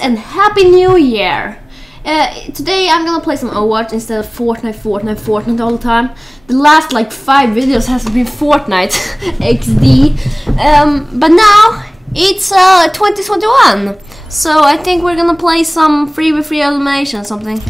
and Happy New Year! Uh, today I'm gonna play some Overwatch instead of Fortnite, Fortnite, Fortnite all the time. The last like five videos has been Fortnite XD, um, but now it's uh, 2021, so I think we're gonna play some free with free elimination or something.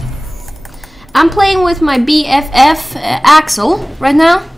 I'm playing with my BFF uh, Axel right now.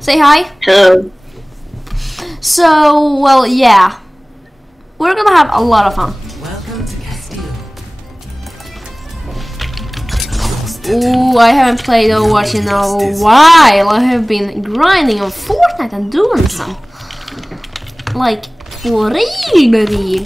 Say hi. Hello. So well, yeah, we're gonna have a lot of fun. Ooh, I haven't played Overwatch in a while. I have been grinding on Fortnite and doing some. Like, for real, real.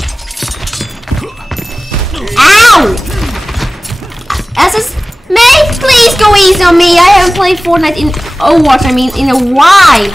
Ow! SS, May, please go easy on me. I haven't played Fortnite in Overwatch, I mean, in a while.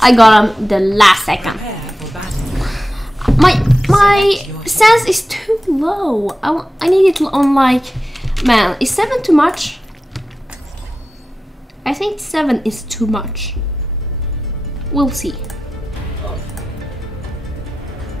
I got him the last second. Prepare for battle. My my sense is too low. I, I need it on like, man, is seven too much? I think seven is too much. We'll see.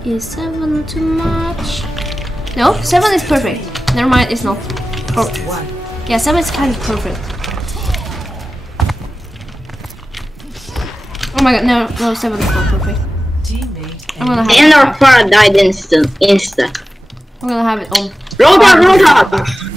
Is seven too much? No, seven is perfect. Never mind, it's not. Or, One. yeah, seven is kind of perfect. Oh my god, no, no, seven is not perfect. I'm gonna have And it. our para died instant. Insta. I'm gonna have it on. Roll Roadhog! roll you.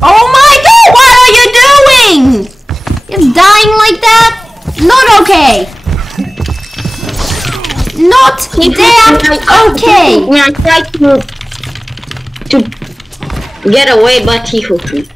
Oh my god, what are you doing? You're dying like that? Not okay. Not damn okay. I tried to to get away, but he hooked me.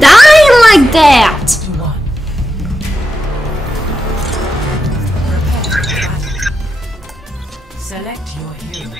Dying like that? To one. Select your hero.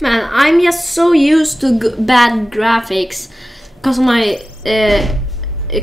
Man, I'm just so used to g- bad graphics because my uh,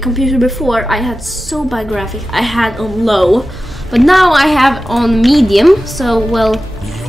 computer before I had so bad graphics. I had on low, but now I have on medium. So well,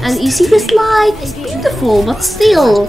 and you see this light is beautiful, but still,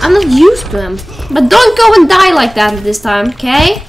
I'm not used to them. But don't go and die like that this time, okay?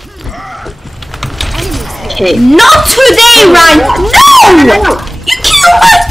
Okay. Not today, Ryan! No! You killed my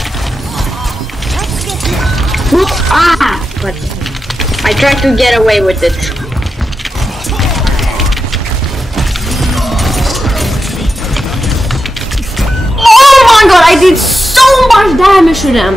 Ah! But I tried to get away with it. Oh my god, I did so much damage to them.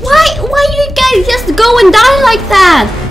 Why why you guys just go and die like that?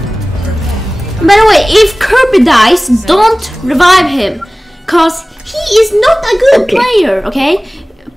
By the way, if Kirby dies, don't revive him. Cause he is not a good Okay. player, okay?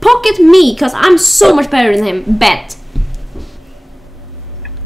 Pocket me, cause I'm so much better than him. Bet.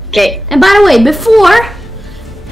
Okay. And by the way, before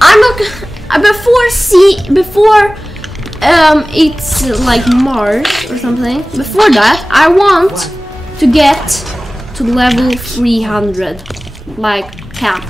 I'm not uh, before see before um it's like Mars or something. Before that, I want to get to level 300 like cap.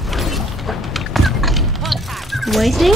Waiting.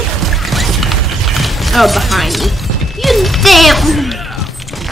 Oh, behind me. You damn.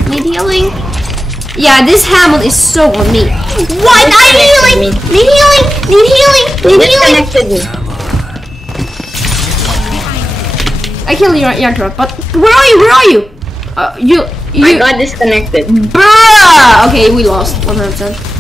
Need healing? Yeah, this Hammond is so on me. What? I healing. Need healing. Need healing. Need healing. Disconnected me. I killed your Yartrot, but where are you? Where are you? Uh, you, I got disconnected. bruh! Okay, we lost 100%.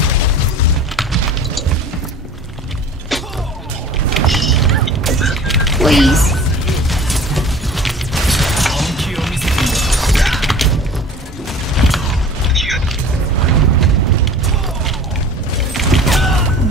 Please.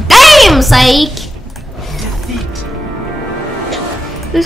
Damn, sake!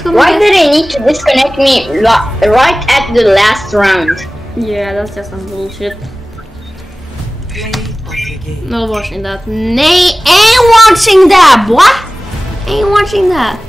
Why did they need to disconnect me right at the last round? Yeah, that's just some bullshit. Play of the game. Not watching that. Nay, ain't watching that, boy. Ain't watching that.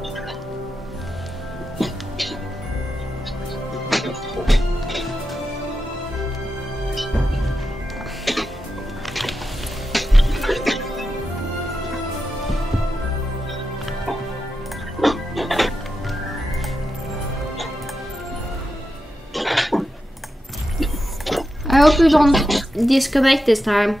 Disconnect this time.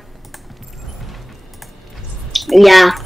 Yeah.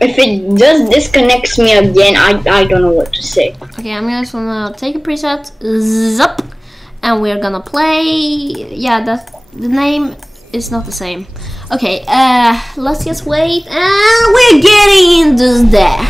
If it just disconnects me again, I I don't know what to say. Okay, I'm just gonna take a preset, zup, and we're gonna play. Yeah, that the name is not the same. Okay, uh, let's just wait, and we're getting into there.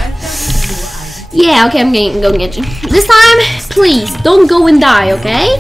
Yeah, okay, I'm getting going to go get you. This time, please don't go and die, okay?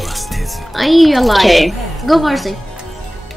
I alive. Okay. Go mercy.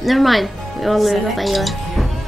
Never mind. We all lose up anyway.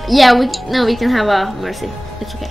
Yeah, we no, we can have a mercy. It's okay.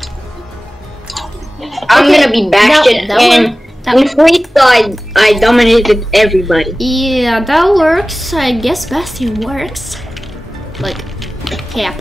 I'm Okay, gonna be Bastion, that- that and one- that- in free I I dominated everybody. Yeah, that works. I guess Bastion works. Like, cap.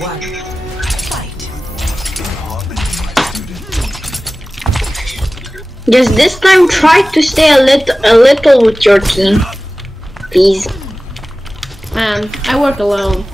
One. Just this time, try to stay a little a little with your team, please. Man, I work alone.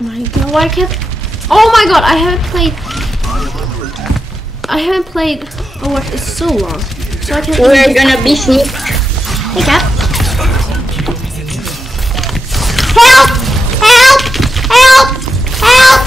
My god, why can't... Oh my god, I haven't played... I haven't played Overwatch in so long. So I can't... We're gonna be sneak. Hey, Cap. Help! Help! Help! Help!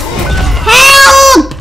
Help!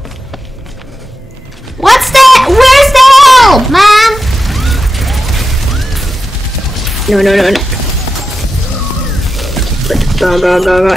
What's that? Where's the help, man? No, no, no, no. Go, go, go, go.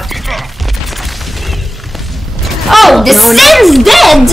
Oh, the No, no. Sin's dead!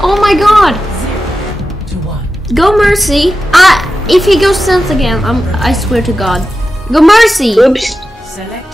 Oh my god! To one. Go Mercy. Ah, if he goes Sense again, I'm, I swear to God. Go Mercy! Oops. Select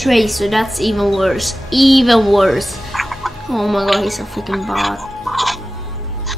Tracer, that's even worse. Even worse. Oh my god, he's a freaking bot.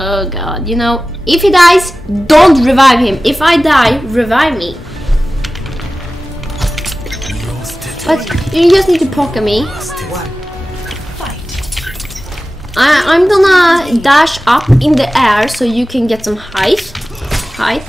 Oh god, you know, if he dies, don't revive him. If I die, revive me. But you just need to poke me. I, I'm gonna dash up in the air so you can get some height. Height?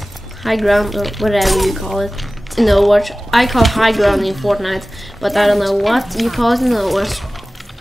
High ground, or whatever you call it. In Overwatch. I call high ground in Fortnite, but I don't know what you call it in Overwatch.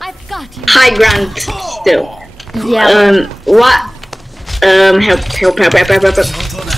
I've got you. High ground still. Yeah. Um, what? Um, help, help, help, help, help, help. help.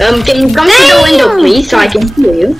Um, can you come to the window, please, so I can hear you?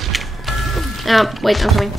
Um, wait, I'm coming.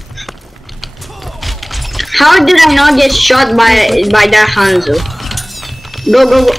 How did I not get shot by by that Hanzo? Go, go, go.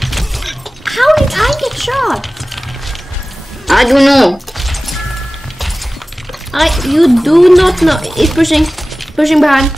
How did I get shot? I don't know. I you do not know. It's pushing, pushing behind.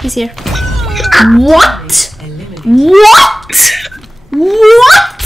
He's here. What? What? What?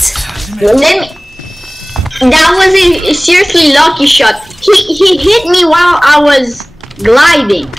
Let me. That was a seriously lucky shot. He he hit me while I was gliding,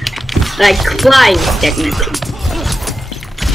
like flying technically,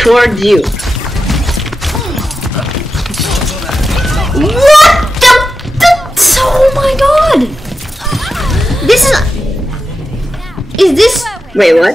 towards you. What? Oh my god! This is. Is this? Wait, what?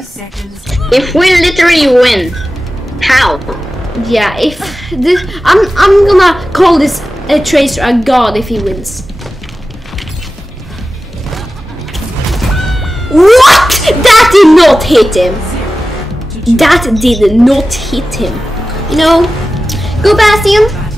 If we literally win, how? Yeah. If this, I'm I'm gonna call this a tracer a god if he wins. What? That did not hit him. That did not hit him. You know, go Bastion.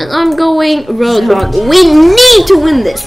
And I'm going Roadhog. We need to win this.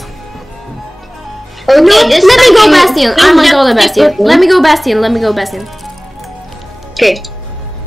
Okay, No, this let me go Bastion. I'm gonna go Bastion. Let me go Bastion. Let me go Bastion. Okay.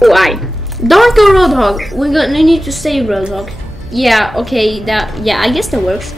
Oh, I. Don't go Roadhog. We're gonna need to stay Roadhog. Yeah. Okay. That. Yeah. I guess that works.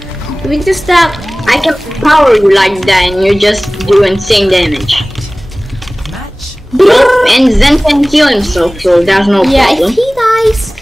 We just stop. I can power you like that, and you just do insane damage. Match. And then can heal himself, so there's no Yeah. problem. If he dies,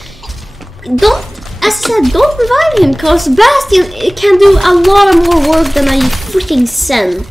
don't. As I said, don't revive him, cause Bastion it can do a lot of more work than a freaking Zen.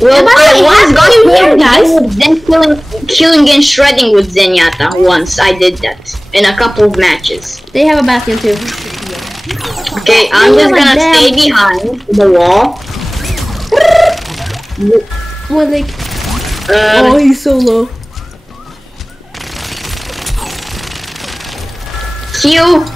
Well, the I way, Happy got Year, guys. Then killing, killing and shredding with Zenyatta once. I did that in a couple of matches. They have a Bastion too. Okay, I'm Oh just gonna stay behind the wall. Well, like. Um, oh, he's so low.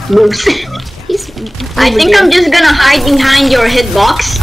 Boost. He's. I think. I'm just gonna hide behind your hitbox.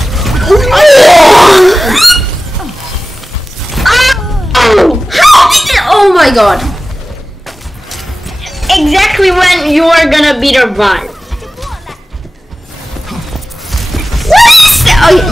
Oh! How did it? Oh my god. Exactly when you are gonna beat her vibe. What is that? Oh,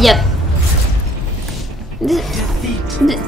th-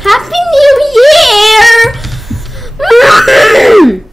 Happy New Year!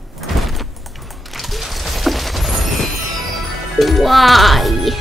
Why?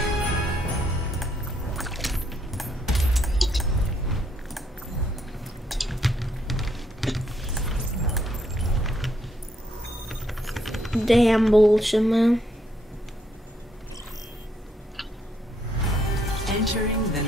Damn bullshit, man.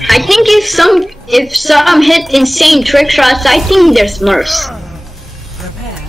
I think if some if some hit insane trick shots, I think there's Smurfs.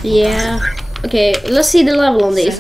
Yeah. Okay, let's see the level on this.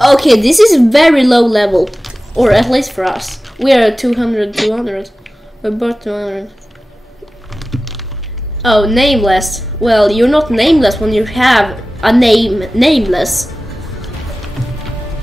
Okay, this is very low level. Or at least for us. We are at 200, 200. We're both 200. Oh, nameless. Well, you're not nameless when you have a name nameless.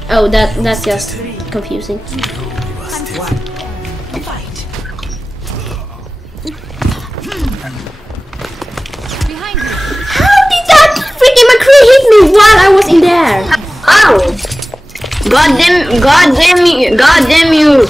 Oh, that that's just confusing. How did that freaking McCree hit me while I was in there? Oh! God damn, God damn you, God damn you!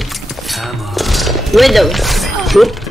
Widow.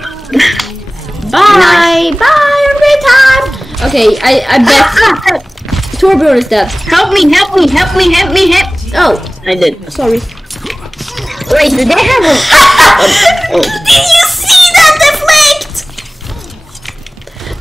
Bye, bye, every time. Okay, I I bet ah, ah, ah. Torbjorn is dead. Help me, help me, help me, help me, help! Oh, I did. sorry. Wait, did they have a... oh. Did you see that deflect?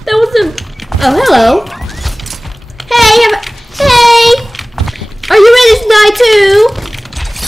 That was a. Oh, hello. Hey, have- hey. Are you ready to die too?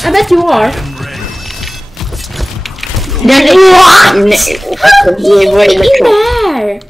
I bet you are. There's a... What? How did you get in there?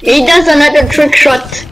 He does another trick shot.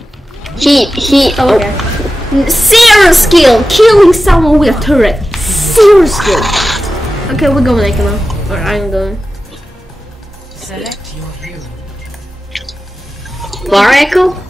He, he... Oh, oh. okay. Zero skill, killing someone with a turret. Zero skill. Okay, we're going like now. Or I'm going. Select your hero. Bar Echo?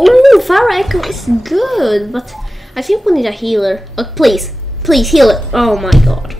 Oh, Fire Echo is good, but I think we need a healer. Oh, please, please heal it. Oh my god.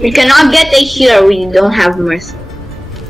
We cannot get a healer, we don't have mercy.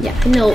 Yeah, I know.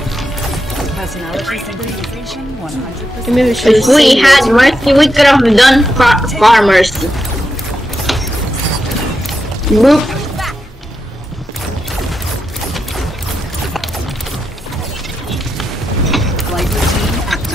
Personality synchronization 100%. Maybe we should If we had mercy, we could have done far, far mercy. Boop.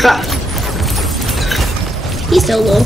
Ca- He's so low.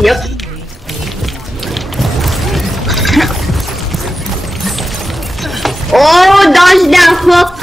Yep. oh, dodge that hook.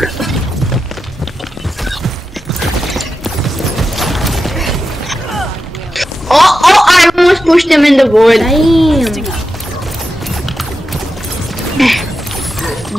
Oh, oh, I almost pushed him in the void. Damn.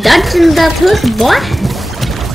Dodging that hook, boy.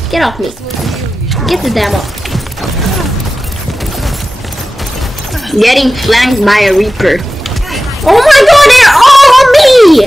Get off me. Get the damn off. Getting flanked by a reaper. Oh my god, they're all on me!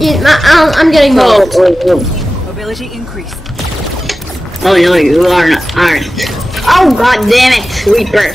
Yeah, my- I'm, I'm getting Oh, oh, oh. Mobility increase. Oh no, you are not, aren't. Oh god damn it, Reaper.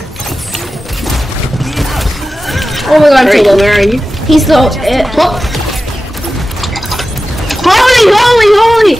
Oh my god, I'm Wait, low. where are you? He's low. Uh, oh. Holy, holy, holy!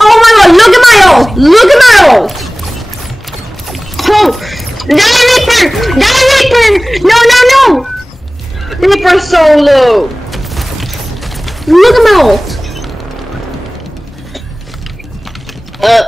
oh my god, look at my ult! Look at my ult! Oh! Die Reaper! Die Reaper! No, no, no! Reaper solo! Look at my ult! Uh,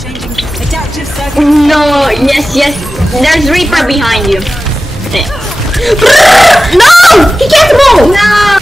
Changing adaptive circuit. no, yes, yes. There's Reaper behind you. No! He can't move! No!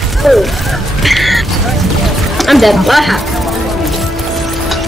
I'm dead. What happened?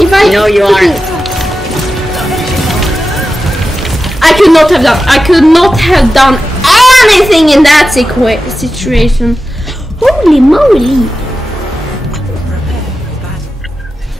If I No, you aren't. I could not have done. I could not have done anything in that situation. Holy moly!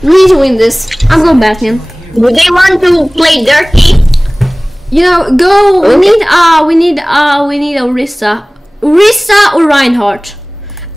We need to win this. I'm going back in. Would they want to play dirty? You know, go. We need uh, we need uh, we need a Rissa, Rissa or Reinhardt,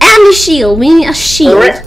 and a shield. We need a shield.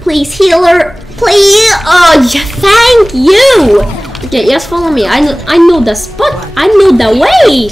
Please, healer. Please. Oh, yeah, thank you. Okay, yes, follow me. I know, I know the spot. I know the way.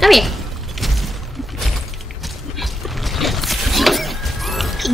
Come here.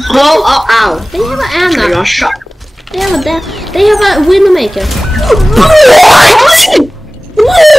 Oh, oh, ow. They have an Ana. You're. They have a death. They have a Widowmaker. What? What?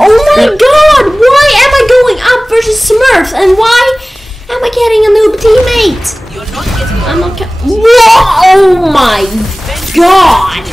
Oh my god! Why am I going up versus Smurfs and why am I getting a noob teammate? You're not getting I'm not. Ca- Whoa! Oh my god!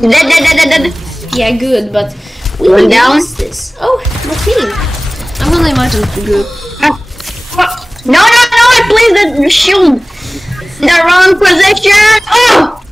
Dead, dead, dead, dead, dead. Yeah, good, but we One will down. lose this. Oh, my team. I'm gonna invite them to the group. Ah. No, no, no, I placed the shield in the wrong position. Oh!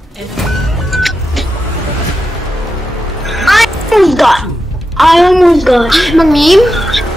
I almost got. I almost got. Magmeme.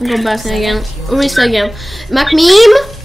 Go back again. Restart again. Magmeme.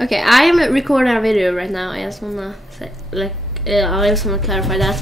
Okay, I am recording a video right now. I just wanna say, like, uh, I just wanna clarify that.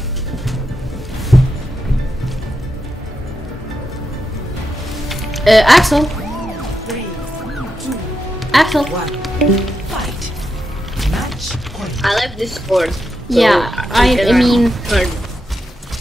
Uh, Axel. Axel. fight. Match point. I left Discord. so Yeah, I, I mean, turn.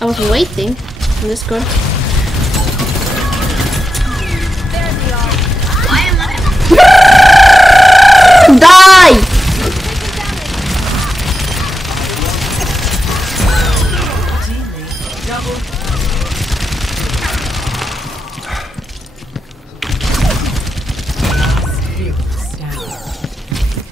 I was waiting on Discord. Die!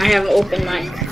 I have an open mic.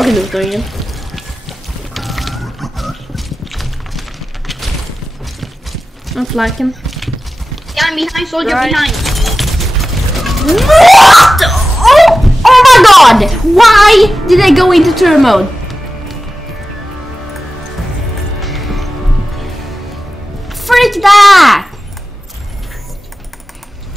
Okay, no, going in. I'm flanking. Yeah, I'm behind. Soldier behind. What? Oh, oh my god! Why did I go into turn mode?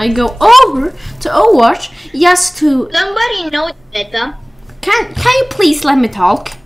I go over to Overwatch just to Somebody knows better. can can you please let me talk?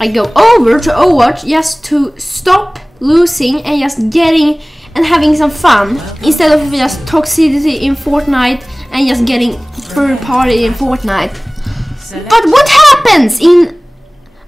I go over to Overwatch just to stop losing and just getting and having some fun instead of just toxicity in Fortnite and just getting third party in Fortnite. But what happens in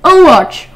Overwatch?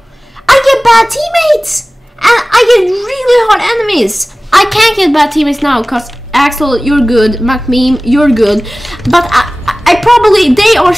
I get bad teammates and I get really hard enemies. I can't get bad teammates now because Axel, you're good. MacMeme, you're good. But I, I- probably they are.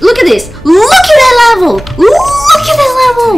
Look at this. Look at that level. Look at that level.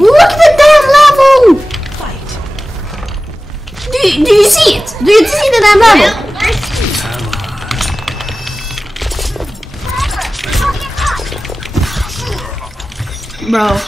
Look at the damn level. fight. Do you, do you see it? Do you see the damn level? Bro.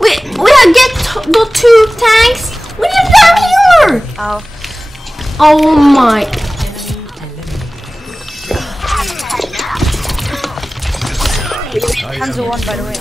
We we have get t- the two tanks. We need a damn healer. Ow. Oh my. Hands are one, by the way.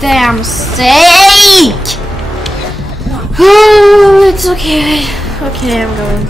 Damn sake! Oh, it's okay. Okay, I'm going.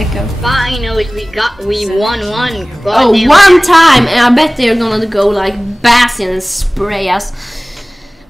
Echo. Finally, we got, we won one. Oh, goddamn one time, and I bet they're gonna go like Bastion and spray us.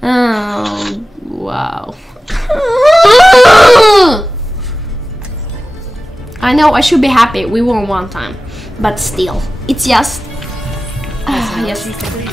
Oh, wow. I know I should be happy we won one time, but still, it's just. Ah, yes,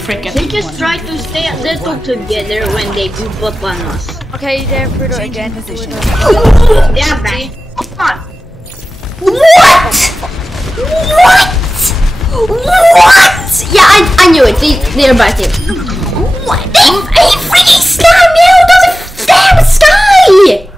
freaking. They just try to stay a little together when they group up on us. Okay, they're Pluto again. position. They back. Come on. What? What? What? Yeah, I, I knew it. They, they're biting. What? They, they freaking slammed me out of the damn sky!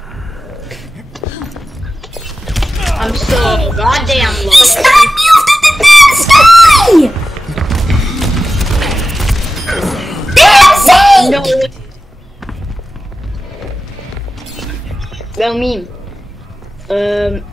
I'm so goddamn low. slammed me out of the damn sky! Damn! No. Well, meme. Um,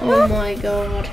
Oh my god.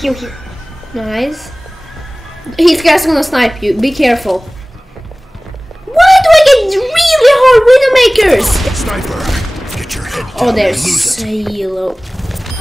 heal, heal. Nice. He's guys gonna snipe you. Be careful. Why do I get really hard Widowmakers? Sniper, get your head Oh, there's Silo.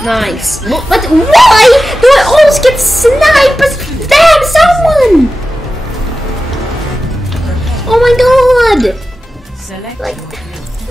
Nice. But why do I always get snipers? Damn, someone! Oh my god! Select Like-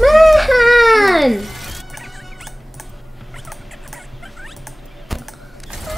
Man!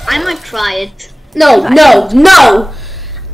I might try it. No, no, no!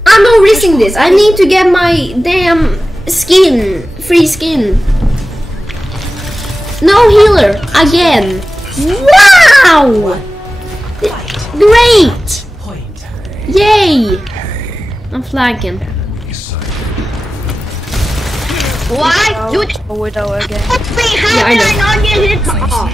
I'm not risking this. I need to get my damn skin. Free skin. No healer. Again. Wow! Great! Yay! I'm flanking. Why? Dude, A widow again. wait, how Yeah, I did I, know. not get hit? Oh,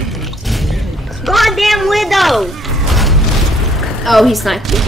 goddamn widow! Oh, he sniped me.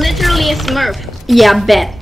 Literally a smurf. Yeah, bet.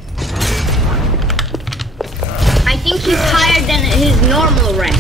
I think he's higher than his normal rank.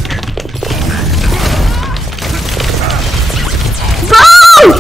Go!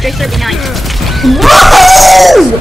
Tracer behind. Whoa!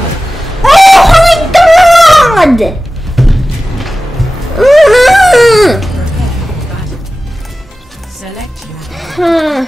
Oh my god! Uh-huh. Select Huh.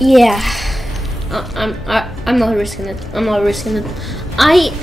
Yeah, I, I'm I, I'm not risking it. I'm not risking it. I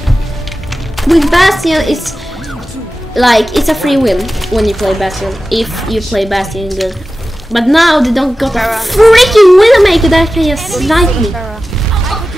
with Bastion, it's like it's a free win when you play Bastion if you play Bastion good. But now they don't got a freaking Widowmaker that can just snipe me.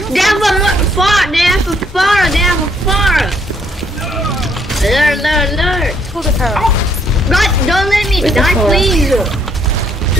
Sarah. They have a far. They have a far. They have a far. Lure, lure, lure. Pull the Sarah. God, don't let me Where's die, far? please.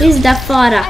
Is that Pharah?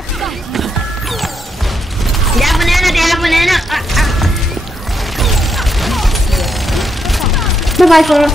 They have banana. They have banana. Ah, ah. Bye bye Pharah.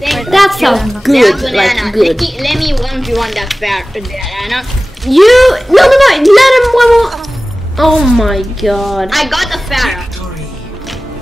Thank That you. felt They have good, banana. like good. Let me, let me one you on that fair. Banana. You no no no let him one more. Oh my god. I got the fair. victory.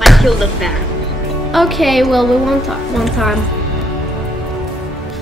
I killed the fair. Okay, well we won ti- one time.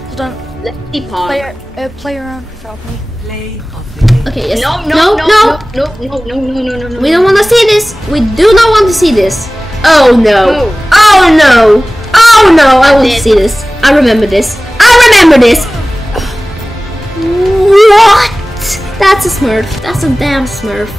Hold on. Let's see, Paul. Player, uh, play around without me. Play of the game. Okay, yes. No, no, no, no. no, no, no, no, no, no, no. We don't want to see this. We do not want to see this. Oh no. No. Oh no. Oh no. I want to see this. I remember this. I remember this. What? That's a smurf. That's a damn smurf.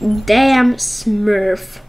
Damn Smurf.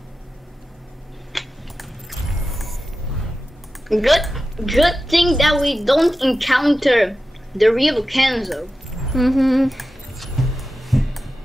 Good, good thing that we don't encounter the real Kenzo. Mm-hmm.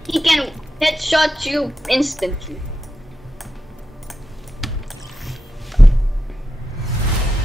He can headshot you instantly.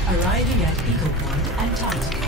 Arriving at Eagle Point at target.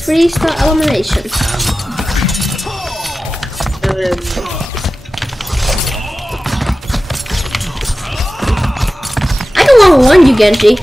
Freestyle elimination. I can level 1 you, Genji.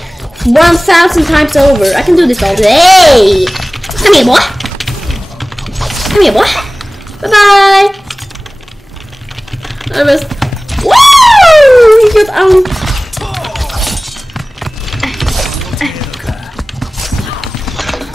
1,000 times over. I can do this all day. Come here, boy. Come here, boy. Bye-bye. I was... Woo! He got out. Um...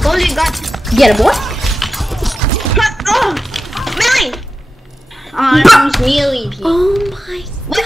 Holy God. Get a boy. Oh, that was. Oh my god!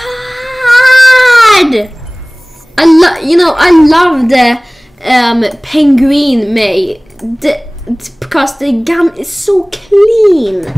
I love, you know, I love the um, penguin May the, because the gun is so clean.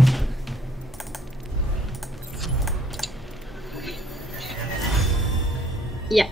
Yeah.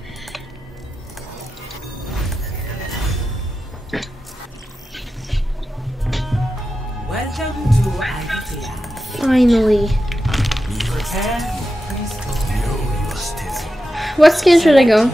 Welcome to Althea. Finally. What skin should I go?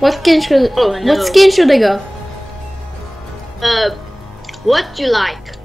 What skin should Oh, no. What skin should I go? Uh, what you like.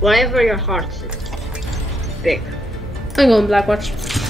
Whatever your heart says. Big. I'm going Blackwatch.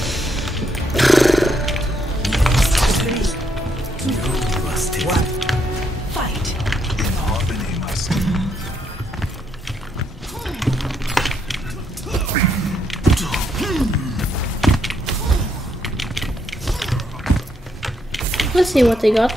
Let's see what they got.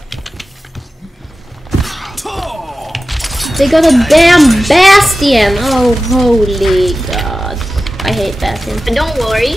They got a damn Bastion! Oh, holy god. I hate Bastion. But don't worry.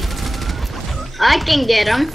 I can get him.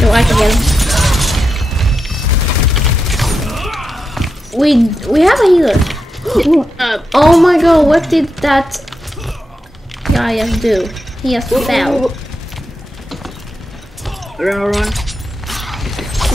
No, I can get him. We we have a healer. Uh, Oh my god, what did that guy just do? He just fell. run, run.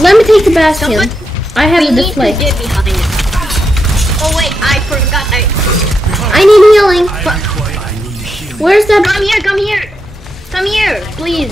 Let me take the Bastion. Someone- I have We the need to display. get behind it. Oh wait, I forgot. I I need healing. Where's that? come here, come here, come here, please.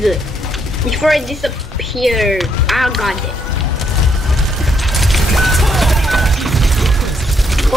Before I disappear, I got it.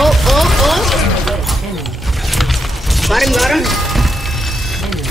Oh, oh, oh. Got him, got him.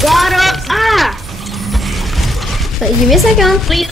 Got him. Ah, Wait, give me a second. please.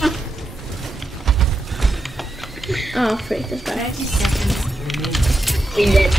Oh, freak, that's bad. 30 seconds. We did.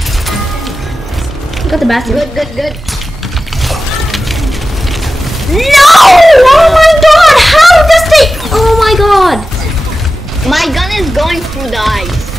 Got the Bastion. Good, good, good. No! Oh my god! How does they? Oh my god! My gun is going through the ice.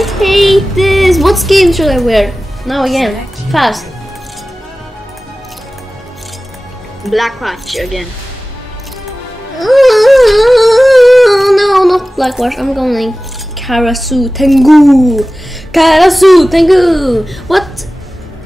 I hate this. What skin should I wear? Now again. Fast. Black watch again. No, not Black Watch. I'm going Karasu Tengu. Karasu Tengu. What?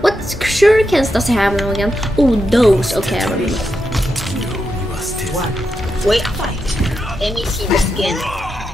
What shurikens does he have now again? Oh, those. Okay, I remember. Wait, let me see the skin.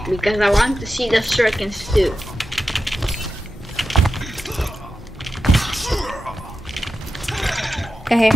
Because I want to see the shurikens too. Okay.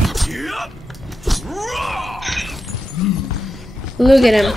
Look at him.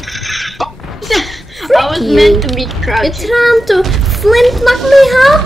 I was you. meant to be crouching. trying to flint knock me, huh?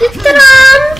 You're trying.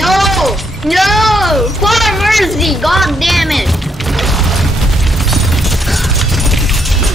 No! No! For mercy! God damn it!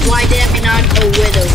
Why did I not go widow?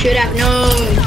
Should have known.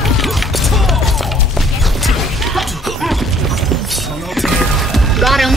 Got him.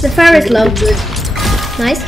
The fire is low. Nice.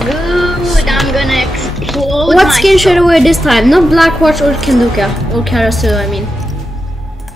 Good. I'm gonna explode. What skin myself. should I wear this time? Not Black Watch or Kenduka. Or Karasu, I mean.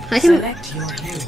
I can. Select your hero.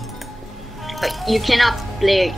You cannot play.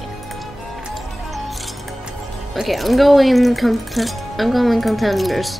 Okay, I'm going content. I'm going contenders.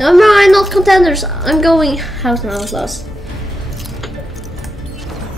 No, mind, not contenders. I'm going Houston Outlaws.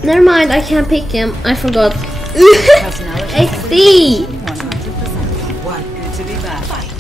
Never mind, I can't pick him. I forgot. XD! One. Good to be back. Fight.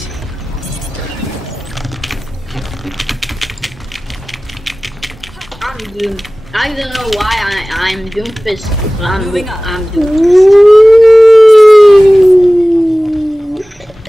I'm doomed. I don't know why I, I'm doomed, but I'm, Moving up. I'm doomed. Ooh.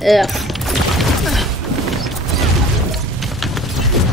Yeah.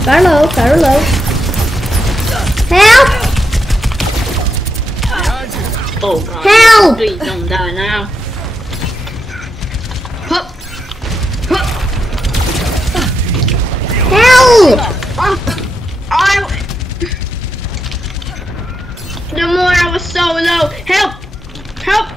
Fire low, fire low. Help! Oh god. Help! Please don't die now. Hup. Hup. Help! I. The more I was so low. Help! Help!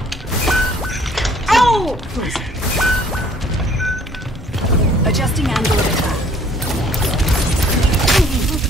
Oh! Adjusting angle of attack.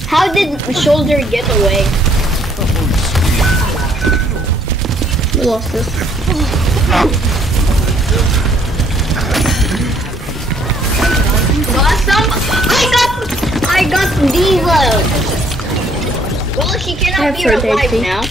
How did shoulder get away? We lost this. Got some? I got. I got D.Va. Well, she cannot be short revived HP. now.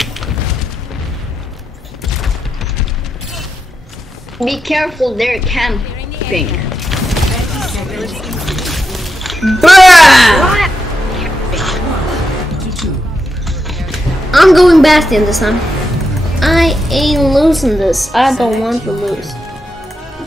Be careful, they're camping. Bruh! I'm going Bastion this time. I ain't losing this. I don't want to lose.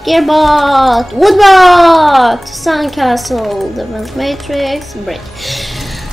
Gearbot! Woodbot! Sandcastle! Defense Matrix! Brick.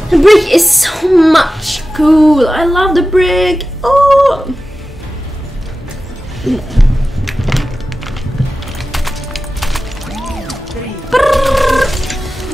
The brick is so much cool. I love the brick. Oh!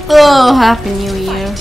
Oh, happy new year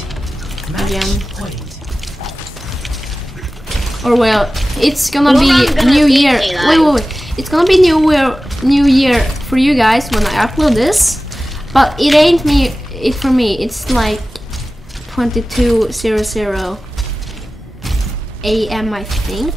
again. Point. Or well, it's gonna Well, be gonna new be year. Wait, wait, wait. It's gonna be new year, new year for you guys when I upload this. But it ain't me. It for me. It's like 2200 a.m. I think,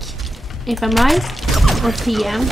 if I'm right, or p.m.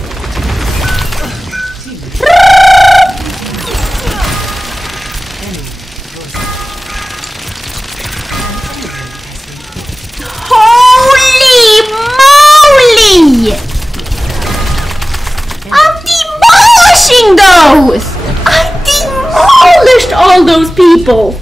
those! I demolished all those people!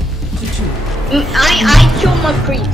I I killed McCree.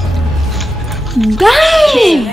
Dang!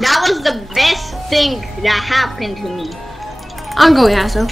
That was the best thing that happened to me. I'm going Aso.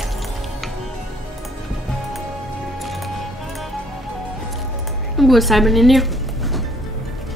I'm going Cyber Ninja.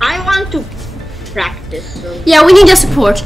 I want to practice. So. Yeah, we need your support.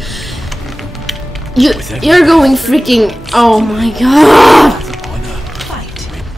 You, you're going freaking. Oh my god!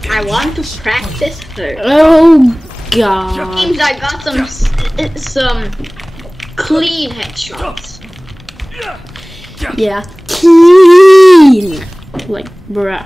Fight. I want to practice first. Oh god. Seems I got some some clean headshots. Yeah. Clean! Like, bruh.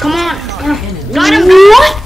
Come on, got him. What?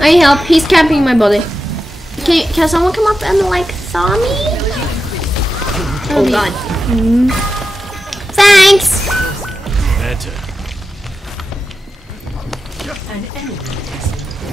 I help. He's camping my body. Can, can someone come up and like saw me? Oh god. Thanks. Better. An enemy has been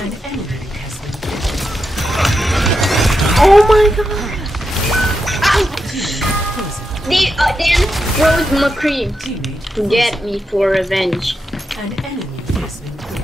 An enemy has been Oh my god. They uh, then rose McCree teammate. to get me for revenge. An enemy has been killed.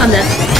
I'm dead.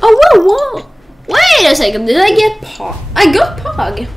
oh whoa whoa! Wait a second. Did I get Pog? I got Pog.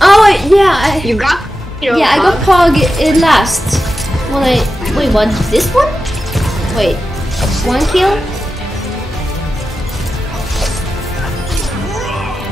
Oh wait, yeah. I, You got you know, Yeah, I got Pog uh, last. When I wait, what? This one? Wait, one kill.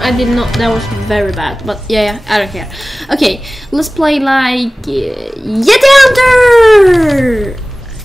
I did not. That was very bad. But yeah, yeah I don't care. Okay, let's play like uh, Yeti Hunter.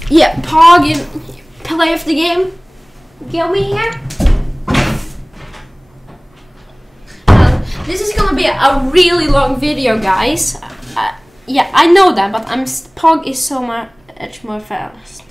Yeah, Pog in play of the game. Get me here. Uh, this is gonna be a really long video, guys. Uh, yeah, I know that, but I'm Pog is so much more fast.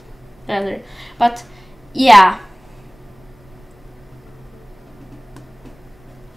Rather, but yeah.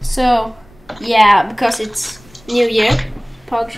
So yeah, because it's New Year, Pog.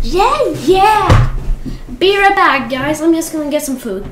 Yeah, yeah. Be right back, guys. I'm just gonna get some food.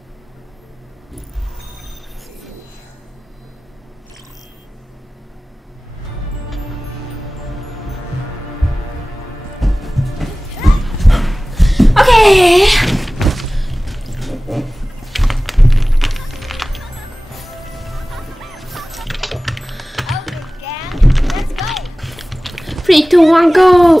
One, go.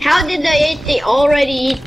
How did they eat? They already eat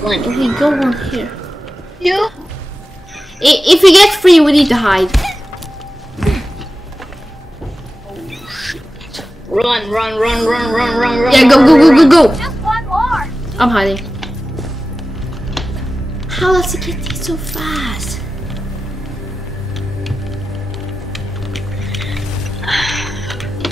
one. We go on here. You? If we get free, we need to hide. Run, run, run, run, run, run, run. Yeah, go, go, go, go, go. Just one more. I'm hiding. How does it get these so fast?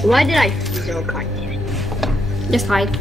Why did I freeze? Oh god. Just hide.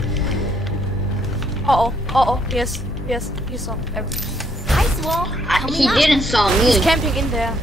Uh oh. Uh oh. Yes. Yes. He saw everything. Ice wall. I, he didn't saw me. He's camping in there.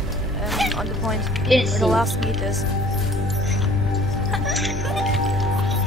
um, on the point Didn't where the last meters.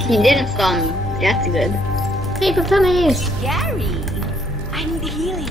He didn't stun me. That's good. Hey, Patanis! Gary, I need healing.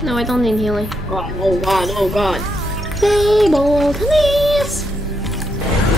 No, I don't need healing. God, oh god, oh god. Table tennis!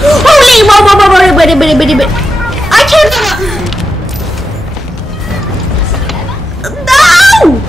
Holy! Whoa, whoa, whoa, whoa, wait, wait, wait, wait. I can't. No!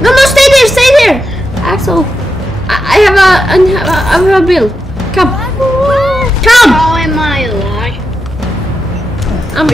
No, no, stay there, stay there. Axel, I, I have a, I have a, I have a bill. Come, come. How am I alive? Um,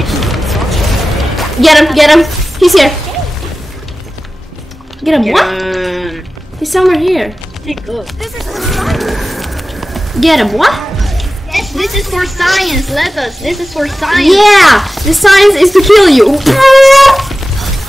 get him, get him. He's here. Get him. What? He's somewhere here. Get him. What? Yes, this is for science. Let us. This is for science. Yeah, the science is to kill you.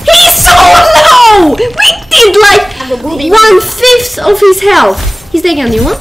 He's so low. We did like Have a booty. one fifth of his health. He's taking a new one.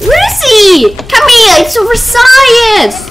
Where is he? Come here. It's for science.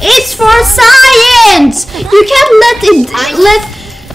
It's for science. You can't let it I- let.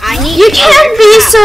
I need. You can't be crap. so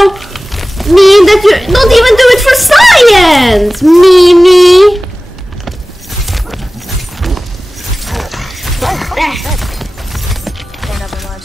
mean that you don't even do it for science, Mimi. Okay, never mind.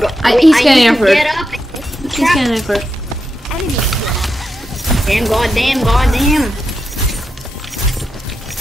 Go- I- he's I getting need to effort. Get up. He's getting effort. Damn, god damn, god damn.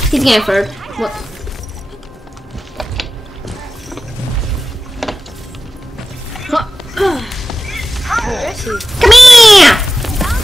He's getting effort. What? Come here!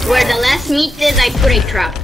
Where the last meat is, I put a trap.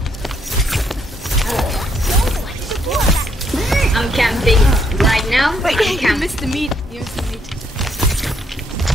I'm camping right now. Wait, I'm you camping. missed the meat. You missed the meat.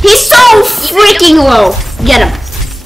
He's so freaking low. Get him.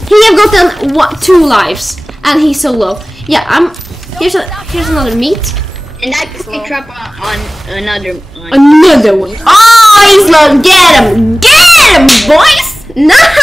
He have gotten what, two lives, and he's so low. Yeah, I'm. Here's a here's another meat. And I put a trap on, on another. On. Another one. Oh, he's low. Get him. Get him, boys. Nice.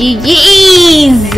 GG's.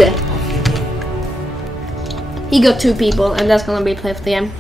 He got two people, and that's gonna be play of the game.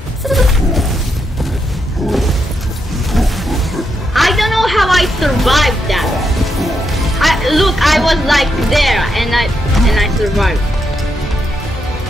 I don't know how I survived that. I look, I was like there, and I and I survived.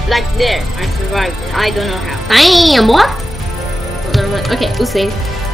Like there, I survived. I don't know how. Damn, what? Oh. Okay, we'll see.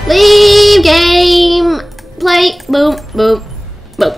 Leave game. Play. Boom, boom, boom,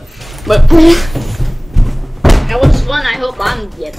boom. That was fun. I hope I'm dead.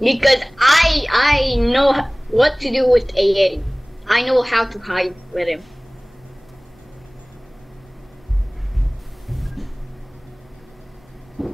Because I I know what to do with a Yeti. I know how to hide with him.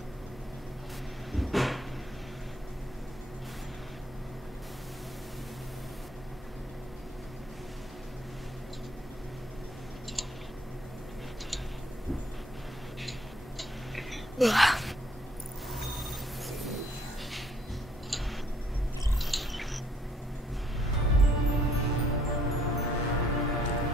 See?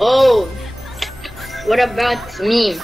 Oh, what about me?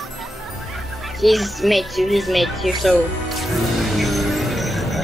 He's made too. He's made too. So,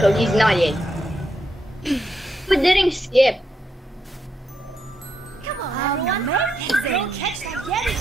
so he's not yet. But didn't skip. Come on, everyone. Go catch that Yeti.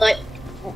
Like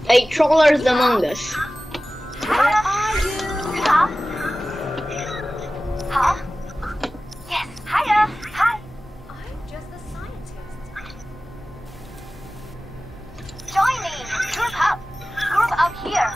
a trollers among us. Where are you? Huh? Huh? Yes. Hiya. Hi. I'm just a scientist. Join me. Group up. Group up here.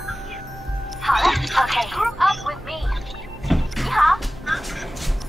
Huh? Okay. Group up with me. Yeah.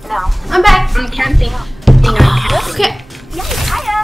No. I'm back. I'm camping. You know, I'm. Okay. Yes. Hiya.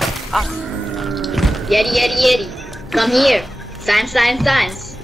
Yeti, Yeti, Yeti. Come here. Science, science, science.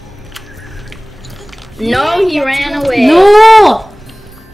No, he ran away. No!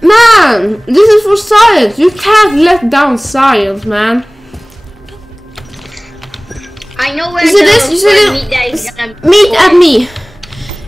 Man, this is for science. You can't let down science, man. I know where You see the this? You see this? meat that is gonna Meet at me.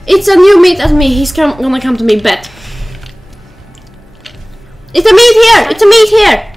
It's a new meet at me. He's come, gonna come to me, bet. It's a meet here. It's a meet here.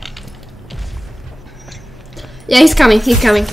Yeah, he's coming. He's coming.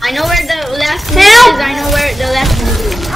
I know where the last meat Help! is. I know where the last meat is.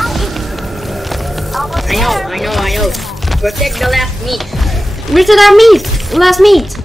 I know. I know, I know. Protect the last meat. Where's that meat? Last meat.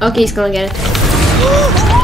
Okay, he's gonna get it.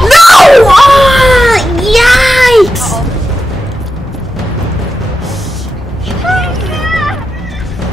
no! Ah, yikes!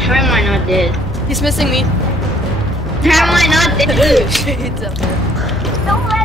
How am I not dead? He's missing me. How am I not dead? It's up there. Don't let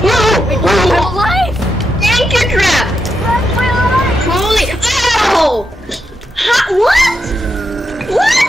him catch you. Whoa! Alive! Anchor trap! Run for your life. Holy! Ow! Ha- what? What?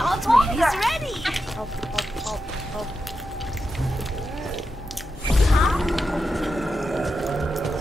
I'll told He's ready! Help, help, help, help.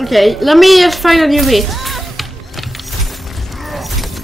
Okay, let me just find a new meat.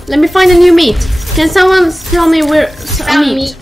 Let me find a new meat. Can someone tell me where s- a Found meat? meat.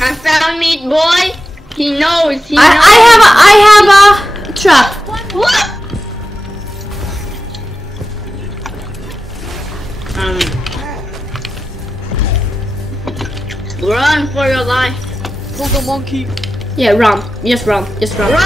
I found meat, boy. He knows. He I, knows. I have a I have a trap. What? Um. Run for your life. Pull the monkey. Yeah, run. Yes, run. Just run. Run!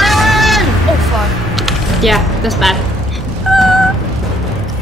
Oh fuck. Yeah, that's bad.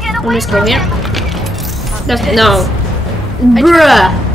Get Let away me just go here. That's no. Bruh.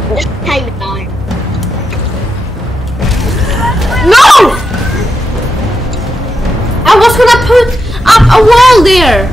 Was gonna put up a wall there.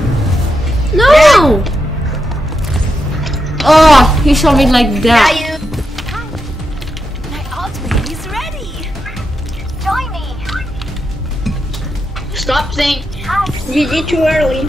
No. Oh, he shot me like Yeah, that. you. My ultimate is ready! Join me. Stop saying Hi. GG too early.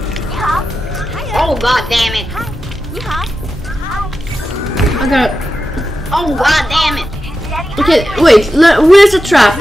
Oh god damn it. Yeah. I got. Oh god damn it. Okay, wait. where's the trap?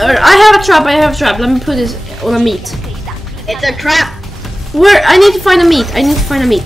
Uh, I have a trap. I have a trap. Let me put this on a meat. It's a trap. Where? I need to find a meat. I need to find a meat.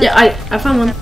Yeah, I I found one.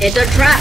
It's a trap.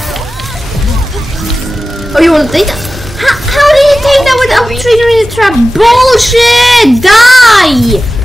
Oh, you want to take that? How, how did you take that without triggering the trap? Bullshit! Die!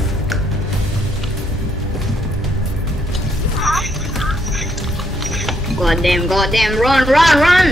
God damn, god damn, run, run, run!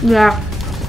Yeah.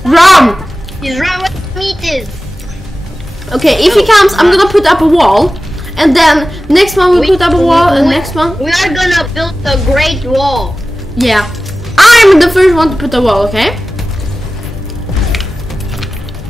Run! He's right where the meat is. Okay, if he oh, comes, I'm uh, gonna put up a wall. And then next one we'll We- put up a wall, and next one. We are gonna build a great wall. Yeah. I'm the first one to put the wall, okay?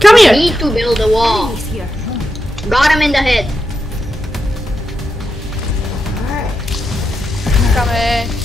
Come We here. need to build a wall. He's here. Got him in the head. Coming.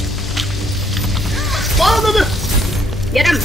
Get him.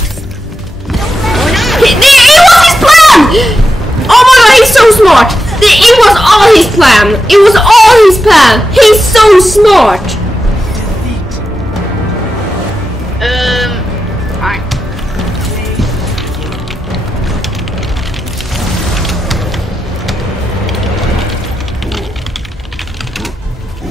He- the- it was his plan! Oh my god, he's so smart! The- it was all his plan! It was all his plan! He's so smart! Um, alright.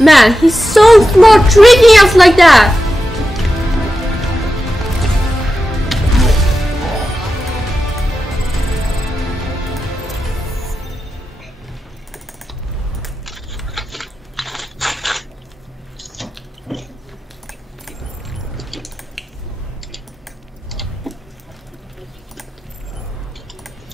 Man, he's so smart tricking us like that!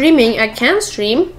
Streaming, I can stream,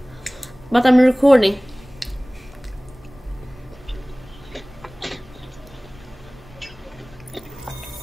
but I'm recording.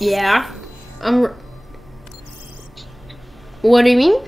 Yeah, I'm. What do you mean?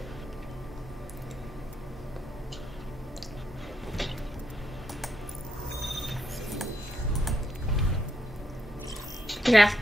Yeah.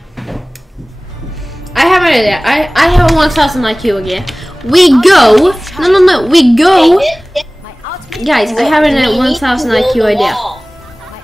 I have an idea. I, I have a 1000 IQ again. We go. No, no, no. We go. It- it- My ultimate, Guys, I have we an 1000 IQ idea. wall.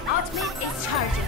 my ultimate is charging.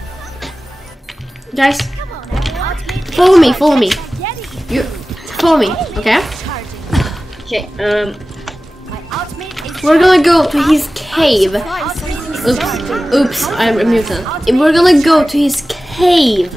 Guys, Come on, my ultimate is follow me, follow me. You follow me, okay? Okay, um, My ultimate is We're gonna go to his cave. My ultimate is Oops, oops, I'm a mutant. We're gonna go to his cave,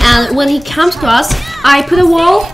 and when he comes to us, I put a wall,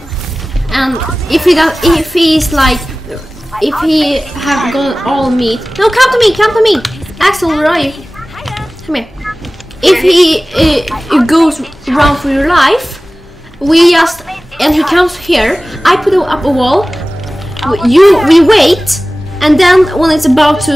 and if he does, if he's like, if he have gotten all meat, no, come to me, come to me, Axel, where are you? Come here. If he uh, it goes around for your life, we just and he comes here. I put up a wall. You we wait, and then when it's about to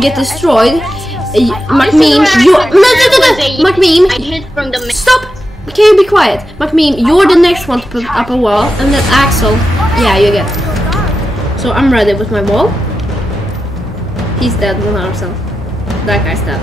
get destroyed, uh, McMean, you no no no no, McMean, I hit from the middle. Stop! Can you be quiet? But McMean, you're the next one to put up a wall, and then Axel. Yeah, you get. So I'm ready with my wall. He's dead, 100%. That guy's dead.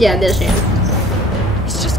Yeah, there's him.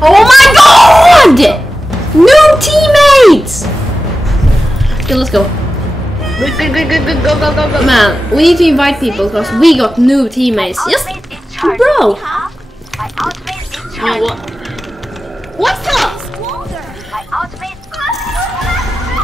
Oh my god! No teammates! Okay, let's go. Good, good, good, good, good. Go, go, go, go. Man, we need to invite people because we got new teammates. Yes, Ultimate in charge. bro. Yeehaw. My ultimate in No, charge. what? What's up?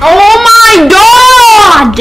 Oh my god!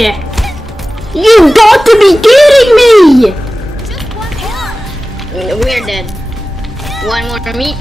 You got to be kidding me! We're dead. One more for me.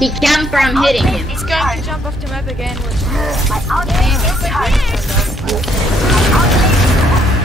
He camped where I'm hitting him. He's going to jump off the map again, which My ultimate in charge.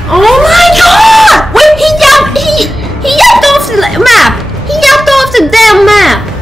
Oh my god! Wait, he jumped! He he jumped off the map! He jumped off the damn map!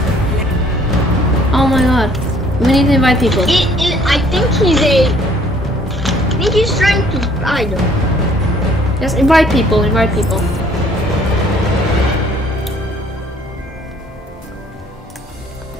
Oh my god. We need to invite people. It, it, I think he's a. I think he's trying to. I don't. know. Just invite people, invite people.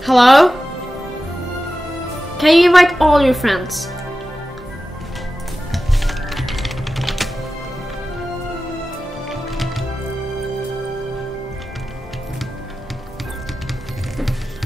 Hello? Can you invite all your friends?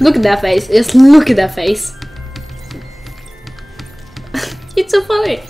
Look at that face. Just look at that face. it's so funny.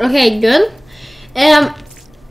Okay, good. Um,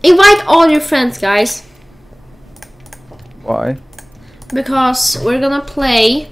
invite all your friends, guys, Why? because we're gonna play.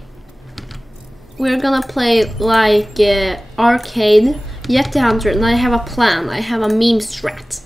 We're gonna play like uh, arcade Yeti Hunter, and I have a plan. I have a meme strat.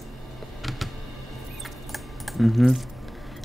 Mm-hmm.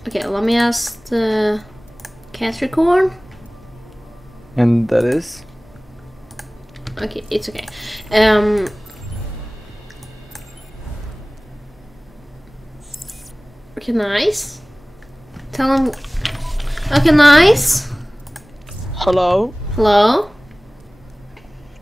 Okay, let me ask the Capricorn. And that is? Okay, it's okay. Um. Okay, nice. Tell him. Okay, nice. Hello, Hello,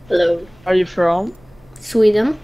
Hello. are you from Sweden.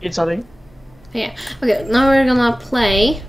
It's Italy? Yeah. Okay, now we're gonna play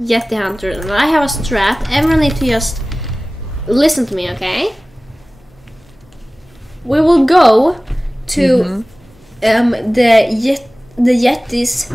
Yeti Hunter, and I have a strat. Everyone need to just listen to me, okay? We will go to um the Yet the Yeti's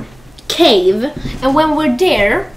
cave, and when we're there,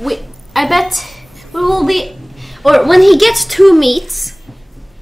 we I bet we will be, or when he gets two meats,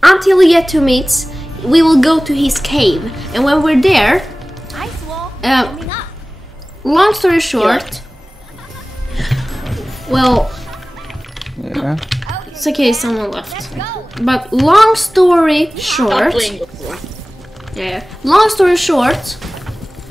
until we get two meats, we will go to his cave, and when we're there, ice wall uh, long story short, well, Yeah. it's okay, someone left. But long story short, yeah, long story short,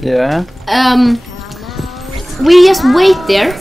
Yeah. um, we just wait there.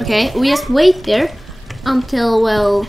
Okay, we just wait there until well,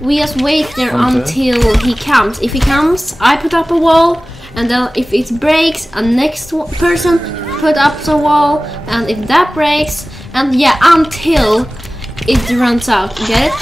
we just wait there Okay. until he comes. If he comes, I put up a wall, and then if it breaks, a next person put up the wall, and if that breaks, and yeah, until it runs out. Get it?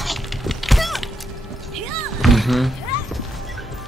Mm-hmm.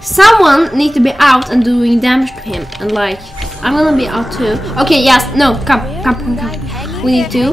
Someone need to be out and doing damage to him, and like I'm gonna be out too. Okay, yes, no, come, come, come, come. We need to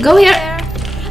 go here.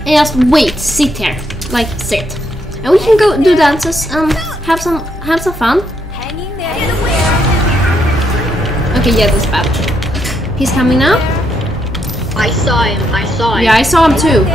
And just wait, sit here, like sit, and we can go do dances and have some have some fun. Hanging there, hanging there. Okay, yeah, this is bad. He's coming now. I saw him. I saw him. Yeah, I saw him too.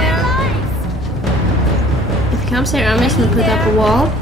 If he comes here, I'm just gonna put up a wall,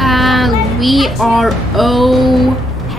and we are oh.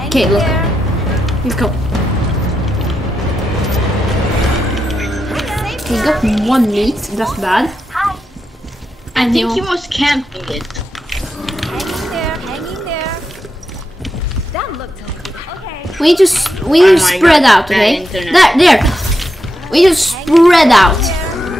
Okay, let's go. Let's go. He got one meat. That's bad. Hi. And I think he he was camping it. Hanging there, hanging there. That looked. Okay. We need to s- we need to Oh my spread God, out, okay? internet. There, there. We need to spread out.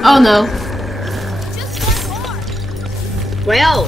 Oh no. Well,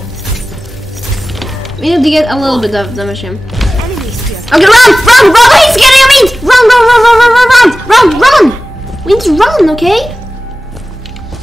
We need to get a little bit of damage him. Okay, run, run, run! He's getting a meat! Run, run, run, run, run, run, run, run, run! We need to run, okay?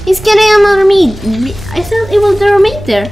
He's getting another meat. Me- I thought it was there a meat there.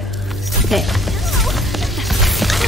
Okay.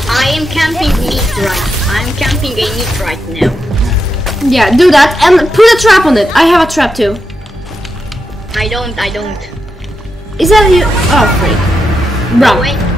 I am camping meat right. I'm camping a meat right now. Yeah, do that and put a trap on it. I have a trap too. I don't. I don't. Is that you? Oh, freak. No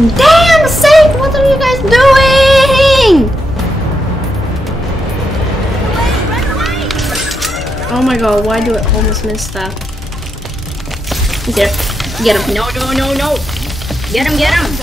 Damn, sake! What are you guys doing? Away, run away. Oh my god, why do I almost miss that? He's there. Get him. No, no, no, no. Get him, get him.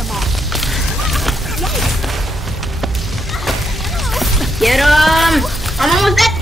Get him. I'm almost dead.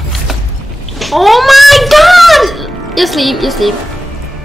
Oh my god! Just leave, just leave.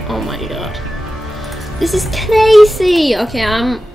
Oh my god. This is crazy. Okay, I'm.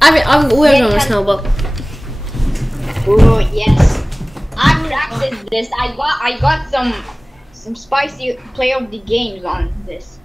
I mean, I'm, we're Yeah, gonna snowball. Oh yes. I practiced this. I got I got some some spicy play of the games on this.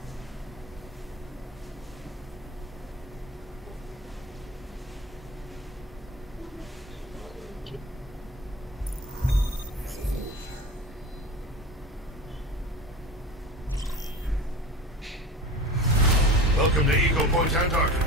Welcome to Ecopoint, Antarctica.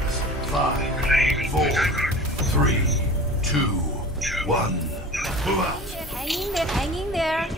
Five, four, three, two, one. Move out. Hang in there, hang in there.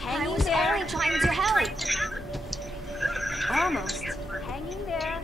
Hang in there. only trying to help. Almost. Hang in there.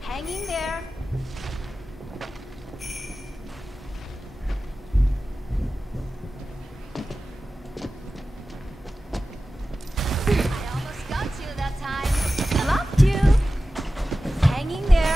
Hang in there.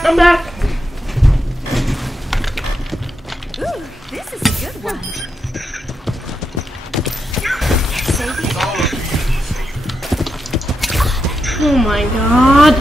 I'm back. Ooh, this is a good one. Oh my god.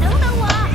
No, no, what?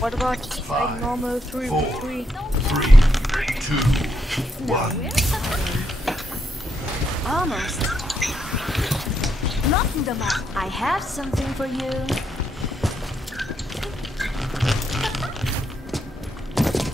What about Five, a normal 3 four, three? three, two, one. Almost. Locking them up. I have something for you.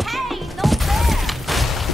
Hey, no fair.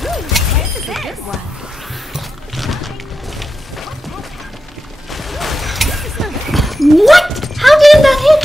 Ooh, this is a good one. What? How did that hit?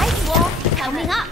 Ice wall coming up.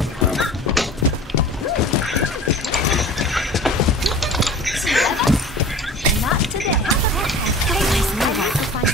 Not today.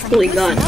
Holy God.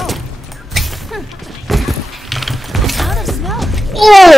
Out of snow. Oh! Two enemies remaining. Got my snowball. It's all up to you. Take this. You're out there. Ha! Wait for me. Five, four,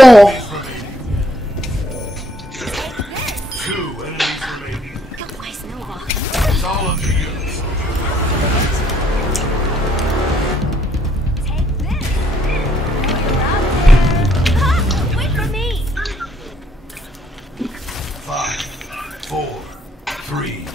three.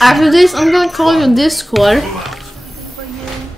After this, I'm gonna call you Discord.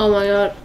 Oh my god.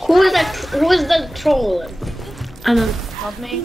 Who is that? Who is the troll? Me.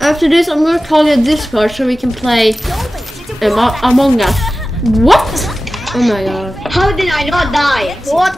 After this, I'm gonna call you Discord so we can play Amo- Among Us. What? Oh my god. How did I not die? What?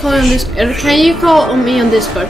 on. Can you call on me on Discord?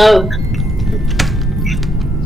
Hello.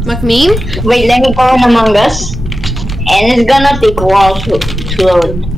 McMean? Wait, let me go in Among Us. And it's gonna take a while to, to load.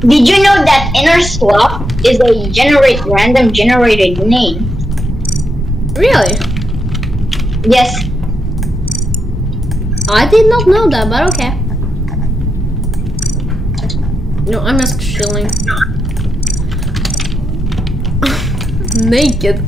Did you know that inner swap is a generate random generated name? Really? Yes. I did not know that, but okay. No, I'm just chilling. Naked.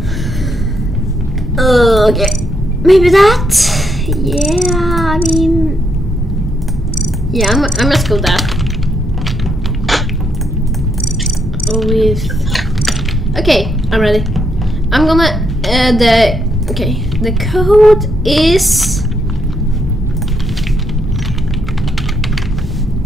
Uh, okay. Maybe that? Yeah, I mean... Yeah, I'm, I'm just go that. With... Okay, I'm ready. I'm gonna... Uh, the... Okay, the code is...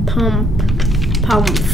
Pump. Pump.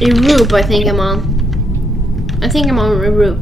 Europe, I think I'm on. I think I'm on Europe.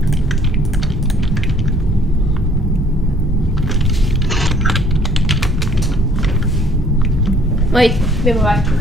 Wait, be right back.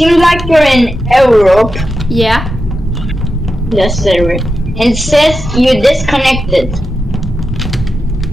Seems like you're in Europe. Yeah. Yes, sir. And it says you disconnected.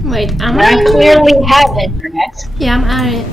Wait, am I? I clearly have internet. Yeah, I'm I.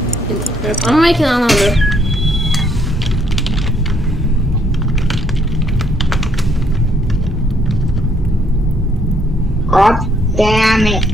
I'm making another. God damn it.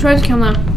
Try to come now.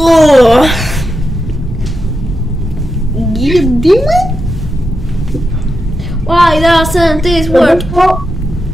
Oh. You? Why doesn't this work?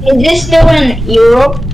Is this still in Europe?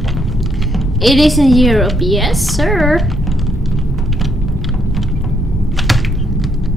It is in Europe, yes, sir.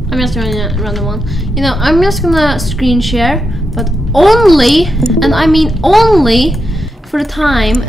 I'm just running a random one. You know, I'm just gonna screen share, but only, and I mean only, for the time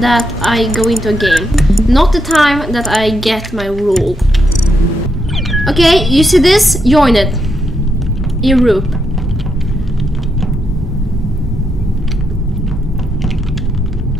that I go into a game, not the time that I get my rule. Okay, you see this? Join it. Europe.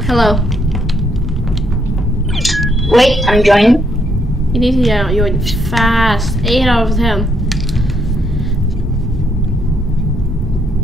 Hello. Wait, I'm joining. You need to yeah, join fast. 8 out of 10.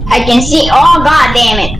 I can see. Oh, god damn it.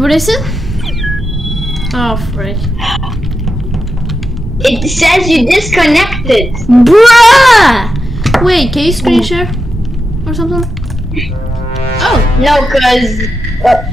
What is it? Oh, frick. It says you disconnected. Bruh! Wait, can you screen share? Or something? Oh, No, cause uh,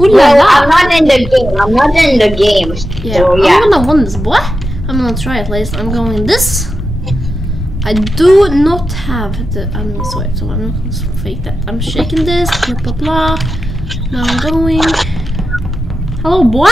ooh la no, la. I'm not in the game. I'm not in the game. Yeah, So yeah. I'm gonna win this, boy. I'm gonna try at least. I'm going this. I do not have the anime swipe, so I'm not gonna fake that. I'm shaking this, blah blah blah. Now I'm going. Hello, boy.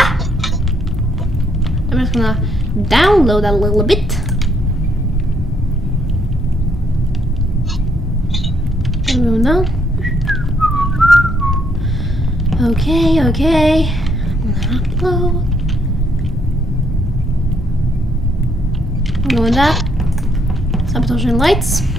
I'm just gonna download a little bit. I'm going down. Okay, okay. I'm gonna upload. I'm going that. Sabotaging lights.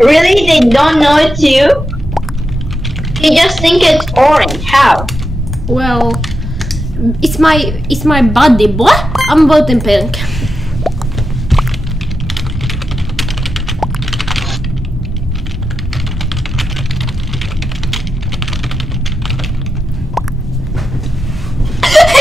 Really? They don't know it too? They just think it's orange. How? Well, it's my it's my buddy, boy. I'm voting pink.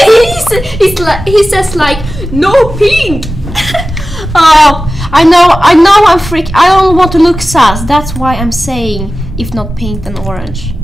he's, he's like he says like no pink. oh, I know I know I'm freak. I don't want to look sus. That's why I'm saying if not pink then orange.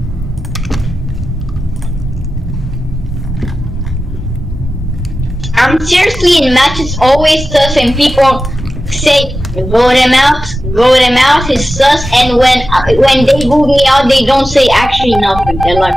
I'm seriously in matches always sus and people say vote him out, vote him out, he's sus and when uh, when they vote me out they don't say actually nothing. They're like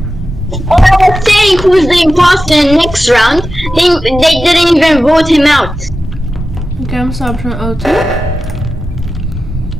I was saying who's the imposter in next round. They, they didn't even vote him out. Okay, I'm option O2.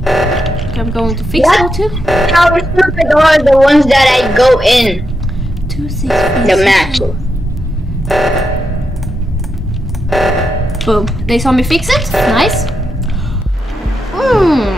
Okay, I'm going to fix What? O2. How stupid are the ones that I go in Two, six, the match? Boom. They saw me fix it. Nice. Hmm.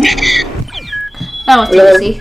that was too easy.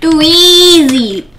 Too easy.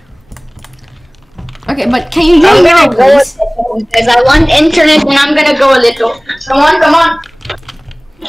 Okay, but can you I'm join now, please? because I want internet and I'm gonna go a little. Come on, come on.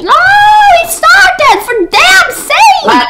No, it started. For damn sake!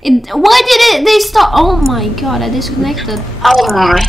It, why did it? They stop. Oh my god! I disconnected. Oh my.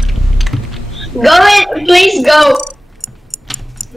Go in, please go.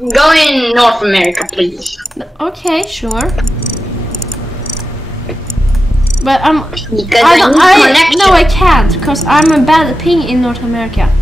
Go in North America, please. Okay, sure. But I'm. Because I I, I, no, I can't because I'm a bad ping in North America.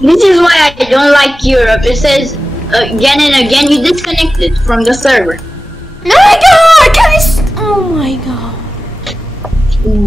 This is why I don't like Europe. It says uh, again and again you disconnected from the server. Oh my god! Can s- Oh my god.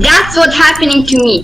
That's what's happening to me.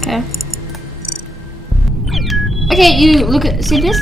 Okay. Okay, you look at. See this?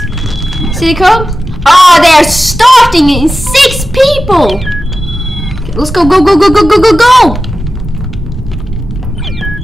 See the code? Oh, they're starting in six people. Okay, let's go! Go! Go! Go! Go! Go! Go! Go!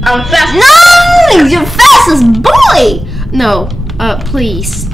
I'm fast. No! You're fastest boy! No, uh, please.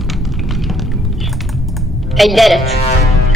I did it.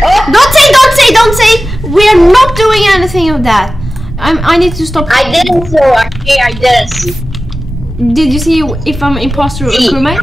Oh, Don't say, don't say, don't say! We're not doing anything of that. I'm, I need to stop. I didn't so okay, I didn't. Did you see if I'm imposter or crewmate?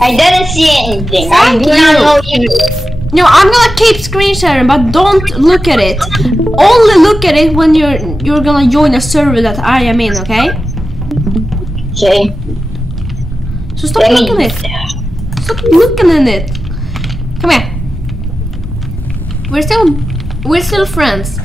I didn't see anything. I Thank do you. not know you. No, I'm gonna keep screen sharing, but don't look at it. Only look at it when you're you're gonna join a server that I am in, okay? Okay. So stop Let looking at it. Stop looking at it. Come here. We're still we're still friends.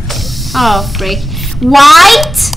Oh freak. White.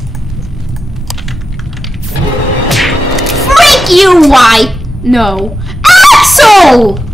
Freak you, white. No. Axel.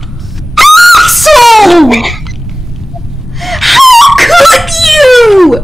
Axel. How could you?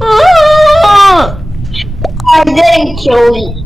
Ah! I didn't kill you.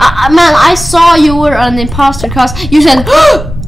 Uh, man, I saw you were an imposter because you said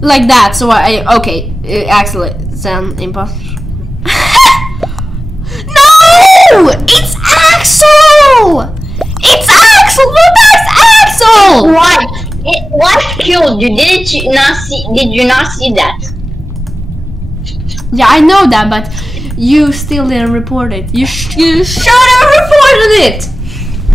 like that. So I okay, uh, Axel is an imposter. no, it's Axel. Axel. Look, Axel. What? It, what killed you? Did you not see? Did you not see that? Yeah, I know that, but you still didn't report it. You sh- you should have reported it.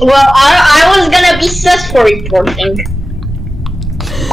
Well, I, I was gonna be sus for reporting.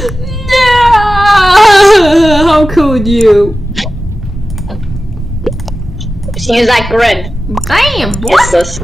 No, how could you? Seems like red Damn, boy. sus.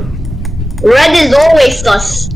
Red is always sus.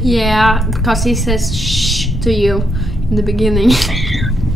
Yeah, because he says shh to you in the beginning.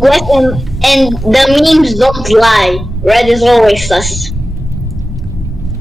Yes, and, and the memes don't lie. Red is always sus.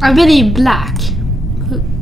I believe black.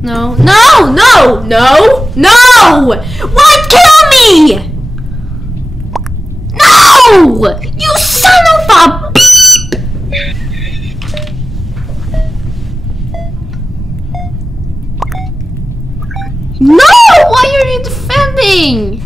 No, no, no, no, no! What? Kill me! No! You son of a beep! No! Why are you defending?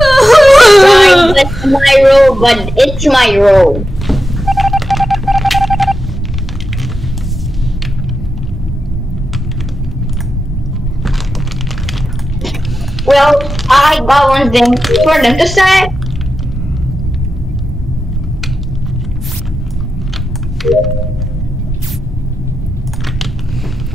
Trying that's my role, but it's my role. Well, I got one thing for them to say.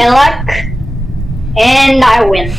And luck, and I win.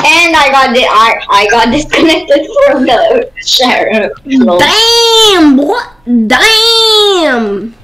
And I got the I, I got disconnected from the share. Damn! What? Damn!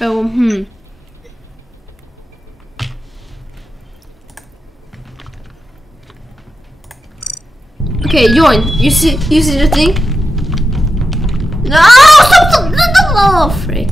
Oh, hmm. Okay, join. You see, you see the thing? No! Stop! stop no, no, oh, freak.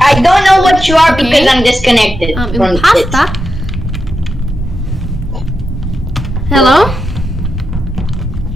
I don't know what you are because I'm disconnected Um, from it. pasta. Hello?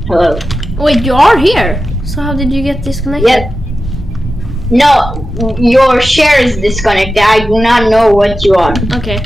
Hello. Wait, you are here. So how did you get disconnected? Yep. No, your share is disconnected. I do not know what you are. Okay.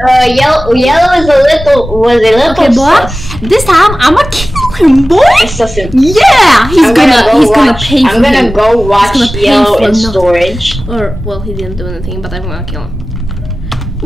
Uh, yellow, yellow is a little was a little Okay, boy. sus. This time I'm gonna kill him, boy. Yeah, he's I'm gonna, go he's gonna watch, pay for I'm gonna him. go watch gonna pay yellow in storage. Or well, he didn't do anything, but I'm gonna kill him.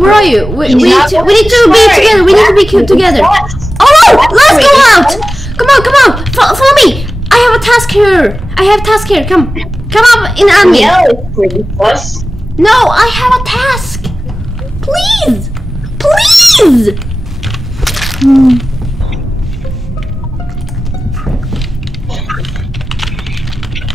Where are you? We, we need to, we need to be together. We need to be That's- together. Oh, let's go out. Come on, come on. Fo- follow me. I have a task here. I have a task here. Come, come up in. Yellow is. No, I have a task. Please, please.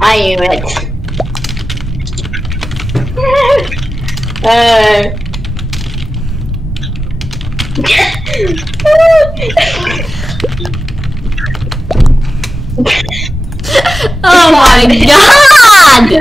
I knew it. uh. Oh my god.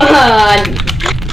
Uh,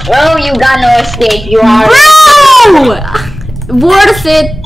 well, you got no escape. You are. Bro! Worth it.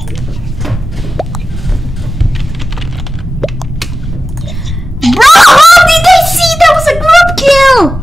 Bro, how did they see that was a group kill?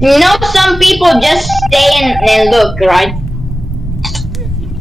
You know, some people just stay and, and look, right?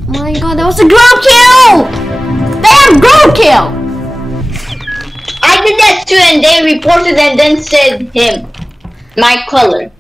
Oh my god, that was a group kill! Damn, group kill! I did that too, and they reported and then said him, my color.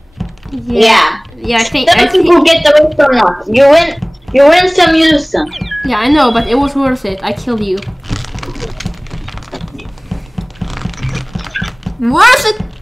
Yeah. Yeah, I think, Some I people think, get away from us. You win. You win some, you lose some. yeah, I know, but it was worth it. I killed you. Worth it!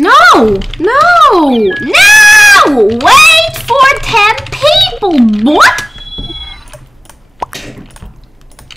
No! No! No! Wait for 10 people! What?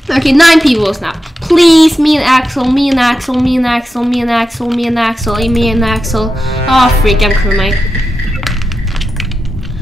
Okay, 9 people now. Please, me and Axel, me and Axel, me and Axel, me and Axel, me and Axel, me and Axel. Oh, freak, I'm crewmate.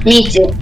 Me too.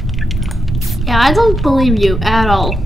Yeah, I don't believe you at all.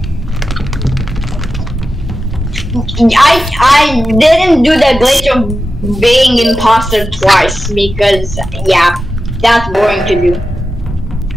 I I didn't do the glitch of being imposter twice because yeah, that's boring to do.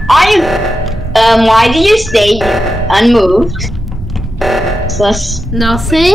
I um why did you stay unmoved? Plus Nothing?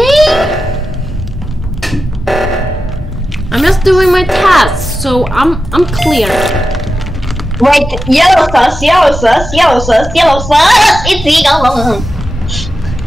I'm just doing my tasks, so I'm I'm clear. wait yellow sus yellow sus yellow sus yellow sus it's eagle.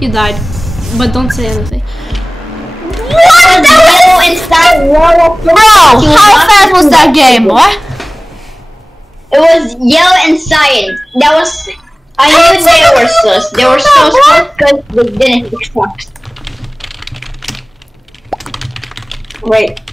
You died, but don't say anything. What? Yellow inside yellow. Bro, how fast was that game, boy? It was yellow and cyan. That was. I knew they were sus. They were so sus because they didn't extract. Wait.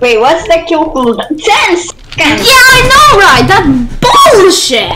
Wait, what's the kill cooldown? 10 seconds! Yeah, I know, right? That bullshit.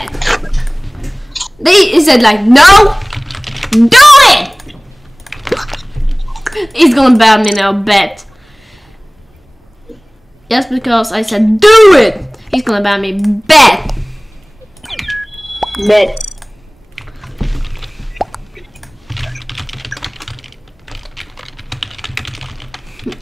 They said like, no, do it. He's gonna ban me now, bet. Just because I said do it, he's gonna ban me, bet. Bet.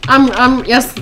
I'm, I'm just.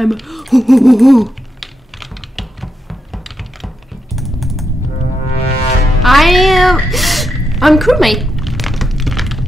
I'm. I am. I'm crewmate.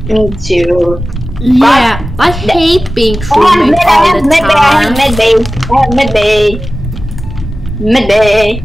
Me too. Yeah, I hate being crewmate all the mid I have time. mid bay, I have mid bay.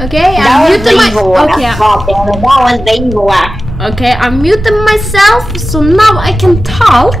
Okay, That I'm the my. Okay, God damn it, that was the evil one. Okay, I'm muting myself, so now I can talk.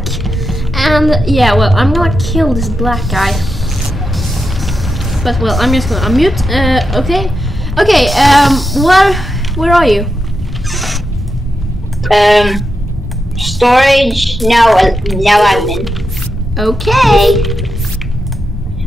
And yeah, well, I'm gonna kill this black guy. But well, I'm just gonna unmute. Uh, okay, okay. Um, where, where are you? Um, storage, now, now admin. Okay.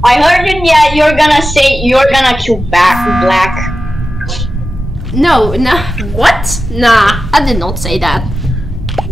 I heard it, yeah, you're gonna say, you're gonna kill back black. No, nah. What? Nah, I did not say that.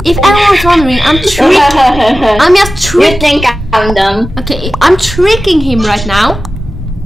If anyone's wondering, I'm tricking. I'm just tricking. you think I'm dumb? Okay, I'm tricking him right now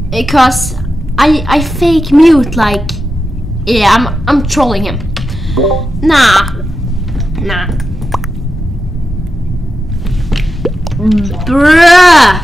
because I I fake mute like yeah I'm I'm trolling him. Nah, nah. Bruh,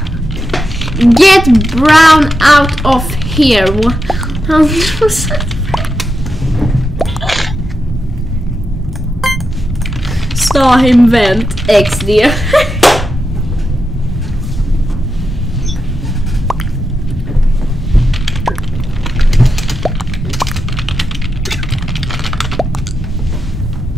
get Brown out of here. Saw him vent X dear.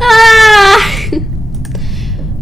Ah.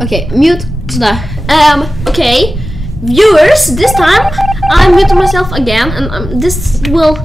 okay, mute sådär. Um, okay, viewers, this time I'm muting myself again, and um, this will.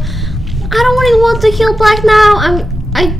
I don't really want to kill Black now. I'm I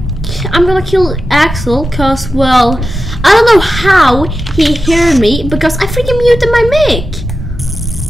I'm gonna kill Axel, cause well, I don't know how he heard me because I freaking muted my mic,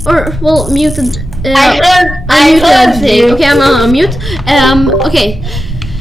or well muted. Uh, I heard, I I muted heard you. Okay, I'm gonna unmute. Um, okay.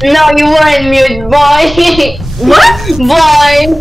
No, you weren't mute, boy. What? boy.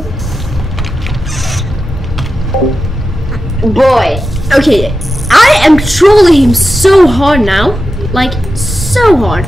Boy. Okay, I am trolling him so hard now. Like, so hard.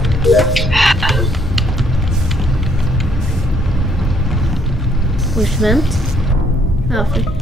Which vent? Oh, fuck.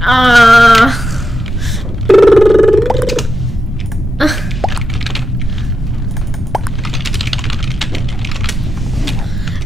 Ah.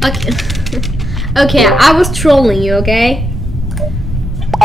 Okay. okay, I was trolling you, okay?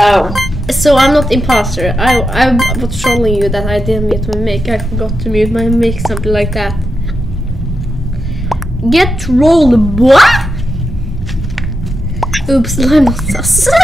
Oh. So I'm not imposter. I I was trolling you that I didn't mute my mic. I forgot to mute my mic, something like that. Get trolled, boy! Oops, I'm not sus.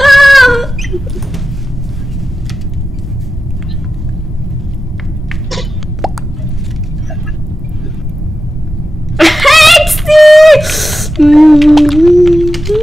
Ah. He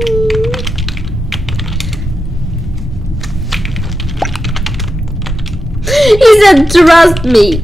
said, trust me.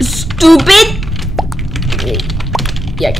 Stupid. Yeah.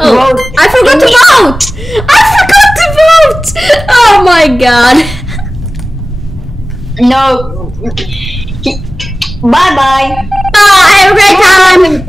Oh, Vote. I forgot to vote! I forgot to vote! Oh my god. No. Bye bye. Bye, have a great time!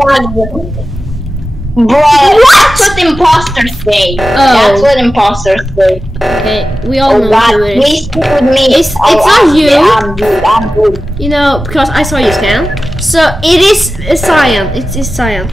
Bro, What? that's what imposters say. Oh. That's what imposters say. Okay, we all Oh know God, who it is. please stick with me. It's- oh, it's not you. I'm good. I'm good. You know, because I saw you scan. So it is Cyan. It is Cyan.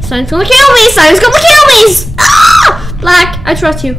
Cyan's gonna kill me! Cyan's gonna kill me! Ah! Black, I trust you.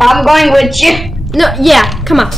I'm going with you. No, yeah, come on.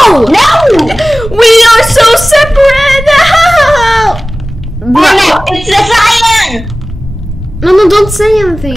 No! No! We are so separate! Oh no, it's the cyan! No, no, don't say anything.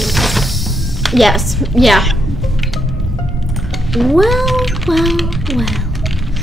Yes, yeah. Well, well, well.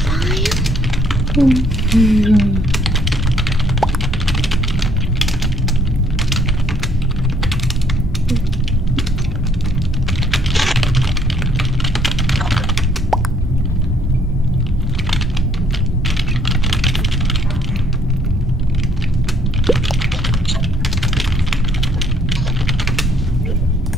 Fine. Oh my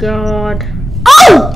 god. Oh!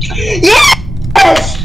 Yes!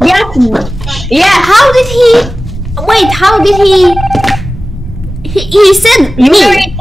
Yes! Yeah, How did he? Wait, how did he? He, he said you me. irritated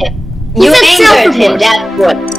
him. He You said angered him, that's what.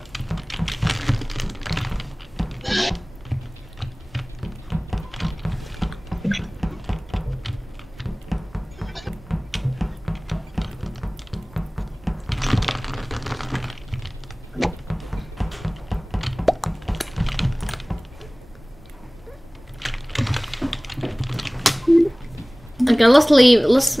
Okay, let's leave. Let's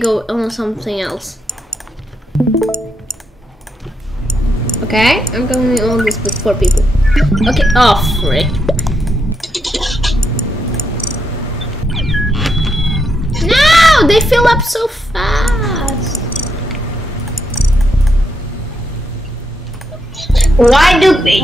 go on something else. Okay, I'm going on this with four people. Okay, oh frick. No, they fill up so fast. Why do they?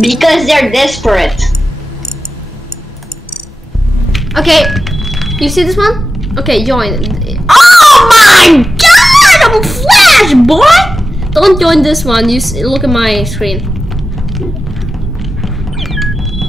because they're desperate. Okay, you see this one? Okay, join. Oh my god! I'm Flash, boy! Don't join this one. You s- look at my screen.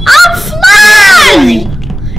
I'm Flash!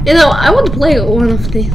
You know, I want to play one of these.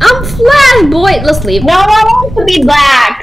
I'm Flash, boy. Let's leave. No, I want to be black.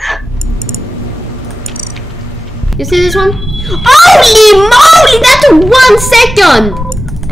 You see this one? Holy moly! That's one second.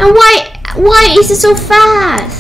And why? Why is it so fast?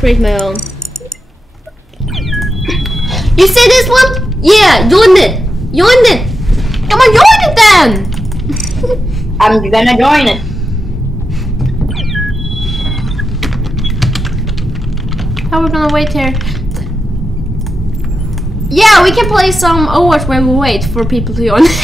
Create my own. You see this one? Yeah, join it. Join it. Come on, join it then. I'm gonna join it. How are we gonna wait here? Yeah, we can play some Overwatch while we wait for people to join.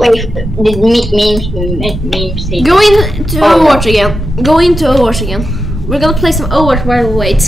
Wait, did me memes me- memes say Go into Oh, no. Overwatch again. Go into Overwatch again. We're gonna play some Overwatch while we wait.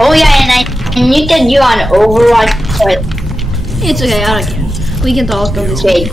Oh yeah, and I muted you on Overwatch, but it's okay, I don't care. We can talk on this. wait.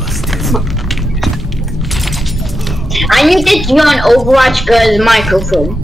I muted you on Overwatch because microphone.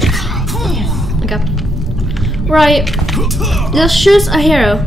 Okay. Right. Just choose a hero.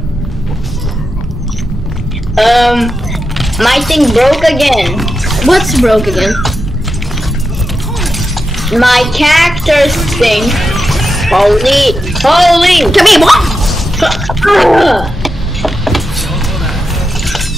Um, my thing broke again. What's broke again? My character's thing. Holy, holy! Come here, what?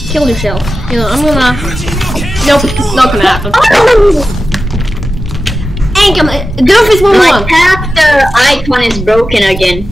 Kill yourself. You know, I'm gonna. Nope, it's not gonna happen. Ain't gonna. Doofus one My one. character icon is broken again.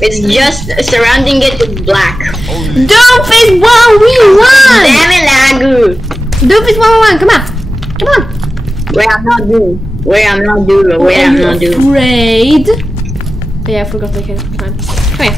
It's just surrounding it with black. Doofus one we won. Damn it, Lagu! Doofus one one. Come on. Come on. Where I'm not doing. Where I'm not doing. Where I'm not doing. afraid? Oh, yeah, I forgot the time. Come here.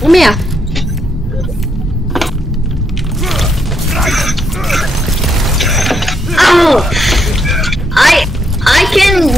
Come here.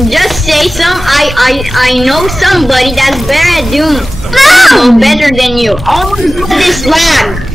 Just say some. I I I know somebody that's better at Doom. No, better than you. Oh this lag.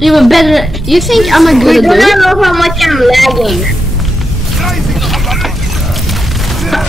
You were better. You think I'm a good do not know how much I'm lagging.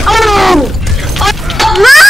Oh! No!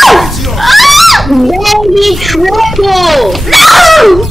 Ah! Baby triple! No!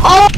Oh,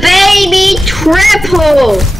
baby triple!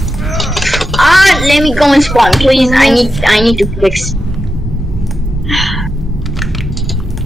Let me go and spawn, please. I need I need to fix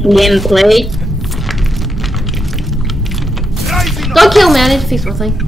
gameplay. Don't kill me, I need to fix one thing.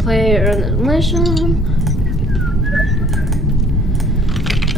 Player animation.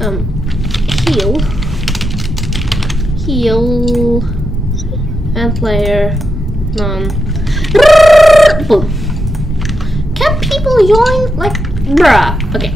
Um, heal. Heal. And player. None. Boom. Can people? Like, bruh. Okay.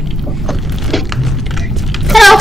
Help!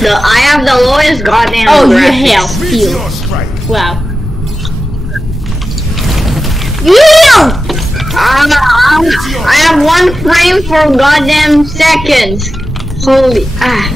The I have the lowest goddamn. Oh, you graphics. heal. Meet Heal. your strike. Wow. Heal! Um, um, I have one frame for goddamn seconds. Holy ah.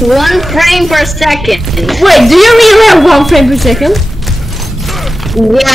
One frame per second. Wait, do you really have one frame per second? Yeah.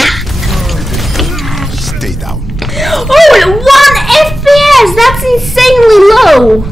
Stay down. Oh, one FPS! That's insanely low!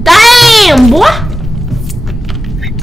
Damn, boy!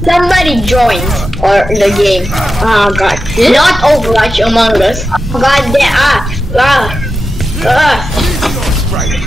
Somebody joined or the game. Oh god. Not Overwatch Among Us. God damn ah ah ah Strike.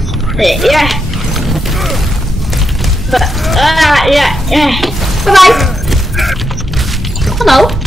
yeah. Ah yeah yeah. Bye bye. Hello.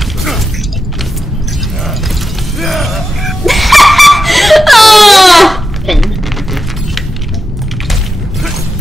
Oh,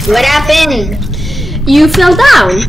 What happened? you fell down.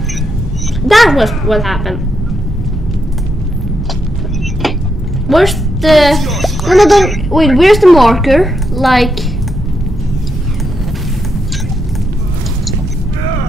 That was what happened. Where's the? No, no, don't. Wait, where's the marker? Like.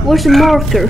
Where's the marker?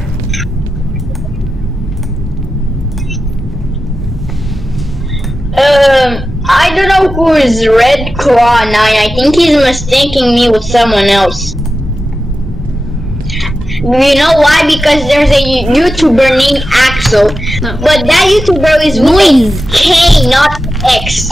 Um, I don't know who is Red Claw 9. I think he's mistaking me with someone else. You know why? Because there's a YouTuber named Axel. No. But that YouTuber is with Noise. K, not X.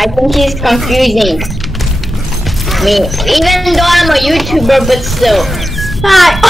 I think he's confusing me. Even though I'm a YouTuber, but still. Hi.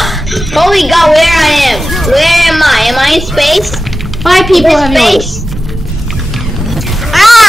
Holy God, where am I am? Where am I? Am I in space? Five people In have space?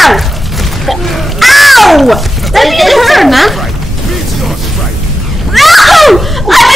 Ow! Ow! That didn't hurt, man. Strike. Meet your strike. No! I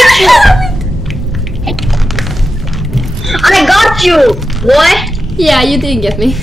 I got you! What? yeah, you didn't get me.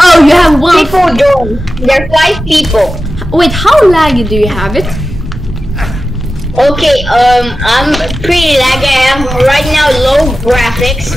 Oh, you have one. People join. There are five people. Wait, how laggy do you have it? Okay, um, I'm pretty laggy. I am right now low graphics.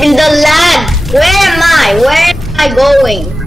In the lag. Where am I? Where am I going?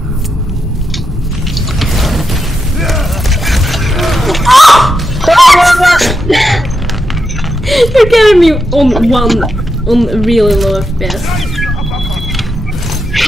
You're getting me on one, on really low FPS.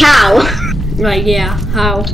How? Like, yeah, how?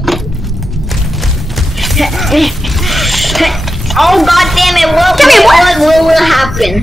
oh god damn it! What, Come here, what, what will happen?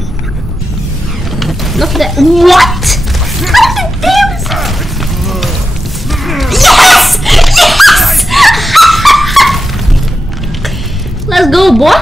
Not that. What? Damn Yes! Yes! Let's go, boy.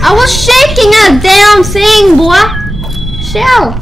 I was shaking a damn thing, boy. Shell.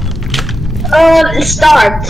Uh, start.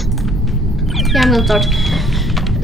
Yeah, I'm gonna start.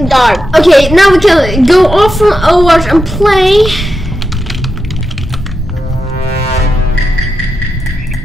Start. Okay, now we can go off from Overwatch and play.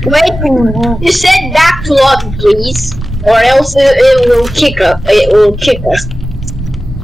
Wait, you said back to lobby, please, or else it, it will kick us. It will kick us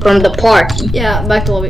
from the party. Yeah, back to lobby.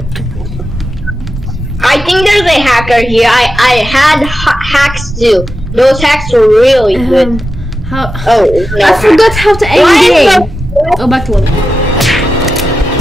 I think there's a hacker here. I I had ha- hacks too. Those hacks were really good. Um, how? Oh no! I forgot how to aim game. the- Oh, back to lobby.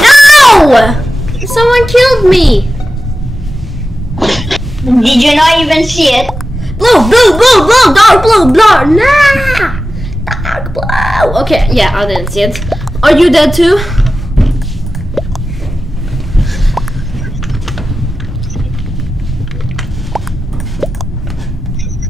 No! Someone killed me. Did you not even see it? Blue, blue, blue, blue, dark blue, blue. Nah. Dark blue. Okay, yeah, I didn't see it. Are you dead too?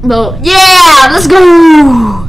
No. Yeah, let's go.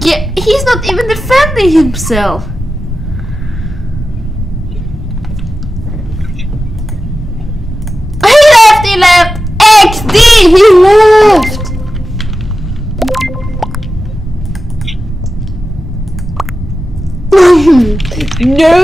Get he's not even defending himself. He left, he left! XD! He left! no!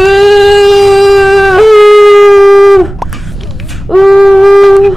Ooh.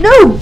No!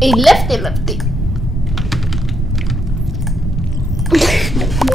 He left, he left it.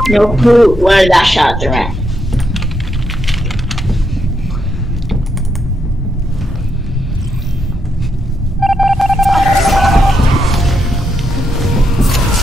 No clue where that shot at.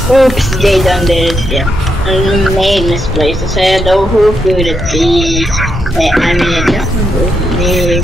Oops, they done it, yeah. I made misplaced. I said, oh, who could it be? I mean, it definitely me.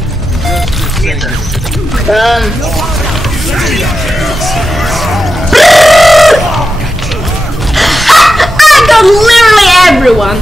Um, I got literally everyone!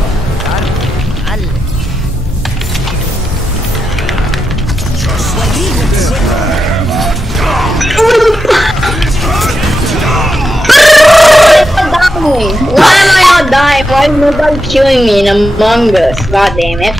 Why am I not dying? Why is nobody killing me in Among Us? God damn it.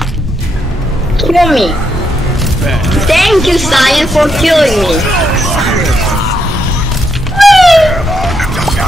Kill me. Thank you, Cyan, for killing me.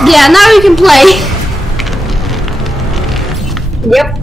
Yeah, now we can play. Yep.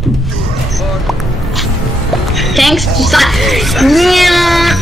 Thanks to Cyan. Yeah.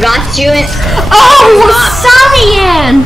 Got you. in- Oh, Samian!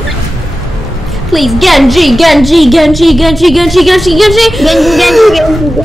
Please, Genji, Genji, Genji, Genji, Genji, Genji, Genji. Genji, Genji, Genji.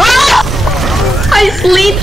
Ah! I sleep.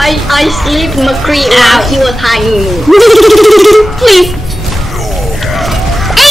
I I sleep McCree while he was hanging me. Please.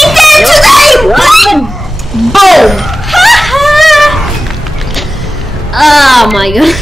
Ain't that today? Boom! oh my god.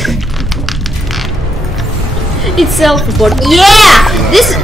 It's self-report. Yeah! This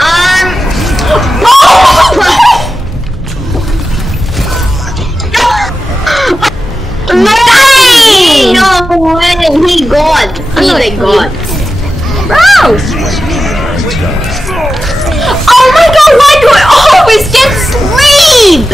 Um. Dang! No way! He god! He's a god. Bro! God, why do I always get sleep?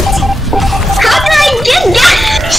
How did I get that?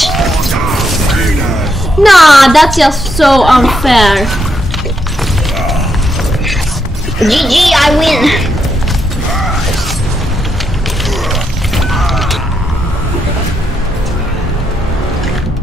Nah, that's just so unfair. GG, I win.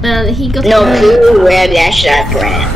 Man, he got No clue where that shot ran.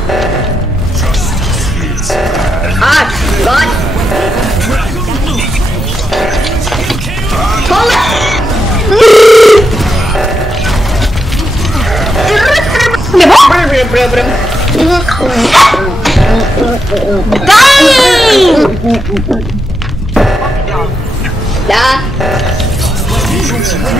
Ah, god.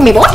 Me what?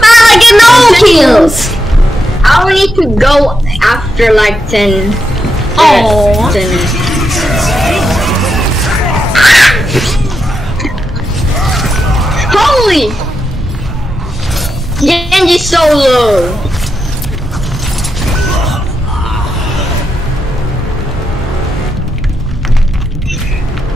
Man, I get no kills! I will need to go after like 10. Aw. 10. Holy! Genji solo!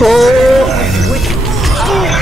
Oh.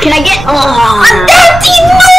Can I get? Oh, did not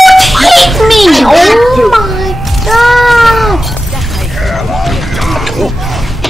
hit me! Oh my god!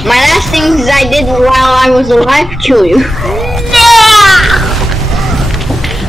my last things I did while I was alive kill you. Yeah!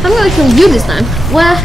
I'm gonna kill you this time. Where?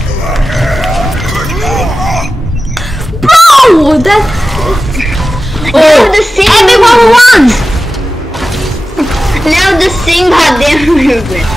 Bro! That. Now oh. the same Everyone won! Now the same goddamn movement.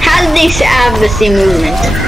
How did they have the same movement?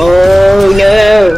Oh no.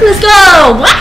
Let's go! What?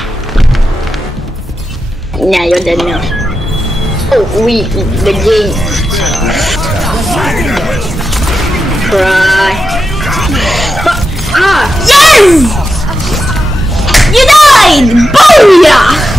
Nah, you're dead now. Oh, we, the game. Cry. Ah, Yes! You died! Booyah!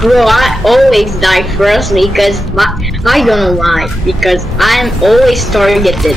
Bro, I always die first because my, I don't know why. Because I'm always targeted.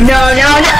No, no, no.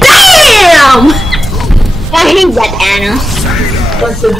Damn! I hate that Ana. What's the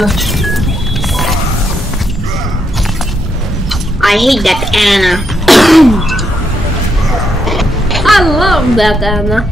I hate that Ana. I love that Ana.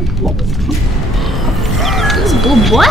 Let's go, boy.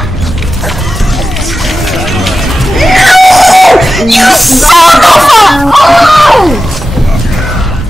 No! You a! Oh!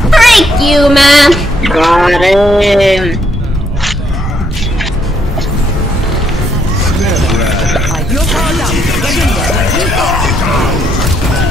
Freak you, man! Got him.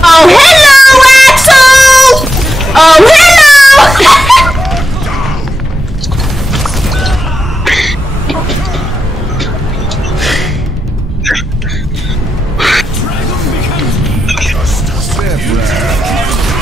Oh, hello, Axel! Oh, hello!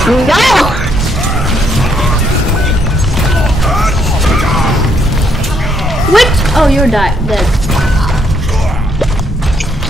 No! Oh, you're di- dead.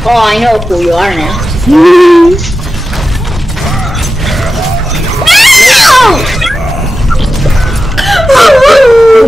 Oh, I know who you are now.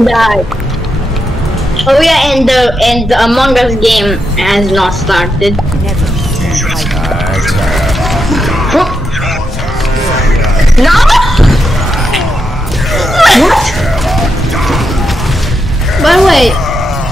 Died? Oh yeah, and the and the Among Us game has not started. No! What? By the way,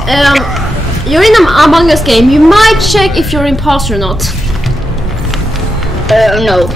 um, you're in an Among Us game. You might check if you're imposter or not. Uh, no.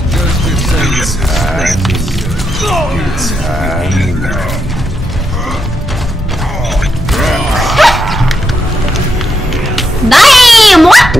Damn! What?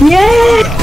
Yes.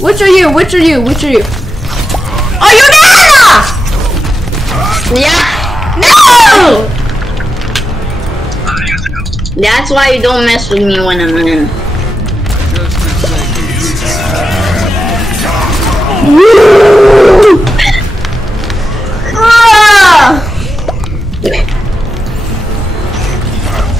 Which are you? Which are you? Which are you? Are you Nana? Yeah. No! That's why you don't mess with me when I'm in.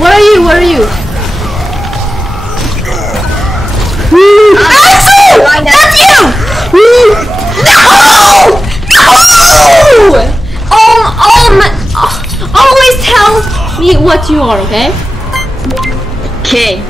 Where are you? Where are you? Axel! That's you! No! No! Um, um, always tell me what you are, okay? Okay.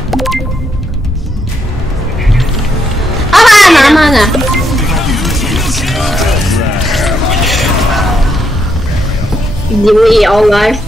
I'm Ana. We all live.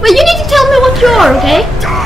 Wait, you need to tell me what you are, okay?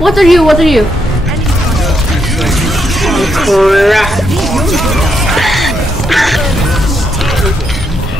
What are you? What are you?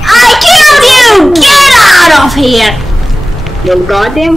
I killed you! Get out of here! You got him?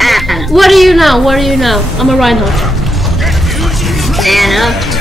Ana. What are you now? What are you now? I'm a Reinhardt. Ana.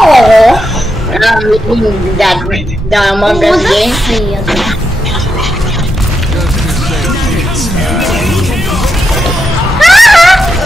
Ew! Um, that the Among Us game.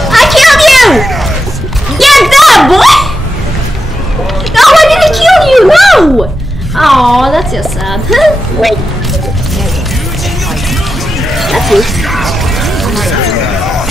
I killed you! Get that, boy! No, I didn't kill you! No! Oh, that's just sad. Wait. That's it.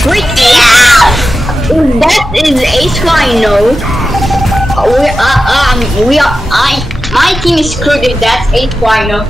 Wait, yeah! That is no. Uh, We uh, um we are I my team is screwed if that's Fly, no.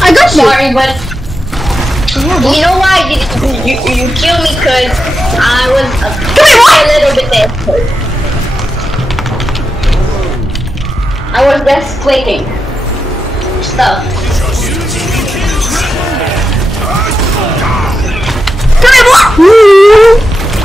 I got you! Sorry, but you know why did you you, you kill me? Cause I was uh, a little bit desperate. I was just clicking stuff. Come here, block!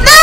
No!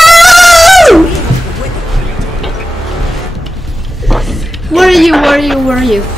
Where are you? Where are you? Where are you?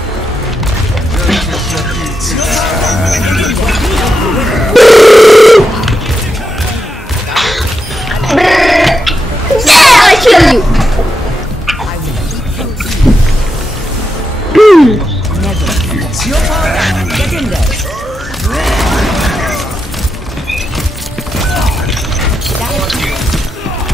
yeah, I killed you.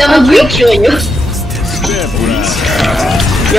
You're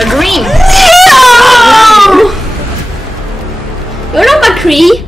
green. No! You're not McCree.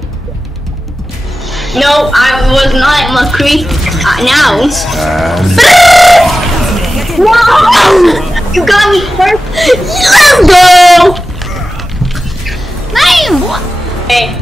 No, I was not McCree. Uh, now. wow! You got me hurt. Let's go! Damn! Hey,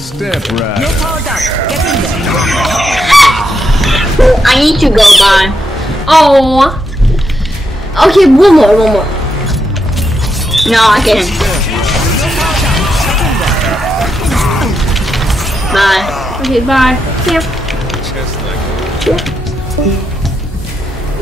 Step right. I need to go by. Oh. Okay, one more, one more. No, I can't. Bye. Okay, bye. Yeah.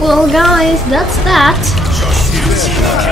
Well, guys, that's that.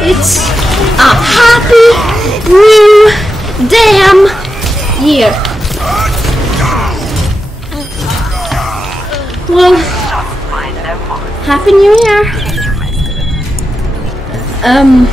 It's a happy new damn year. Well, happy new year. Um.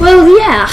Well, yeah.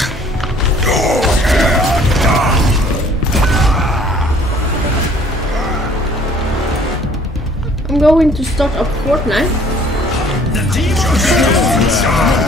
I'm going to start up Fortnite.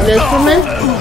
Little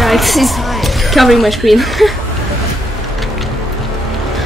Yeah, it's covering my screen.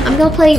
I'm gonna play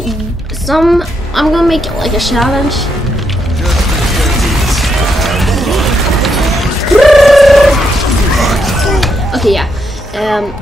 some. I'm gonna make it like a challenge. Okay, yeah. Um,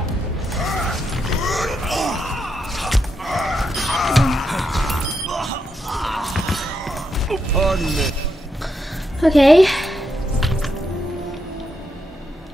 okay.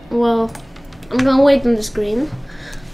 Well, I'm gonna wait on the screen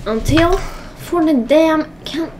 until Fortnite damn can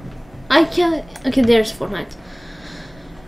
I can okay there's Fortnite.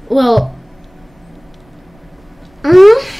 Well mm,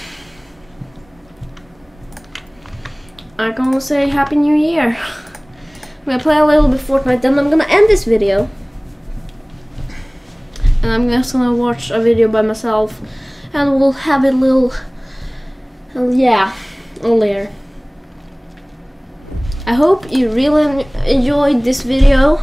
I'm gonna say Happy New Year. I'm gonna play a little bit Fortnite, then I'm gonna end this video. And I'm just gonna watch a video by myself and we'll have a little, yeah, on there. I hope you really enjoyed this video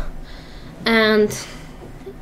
and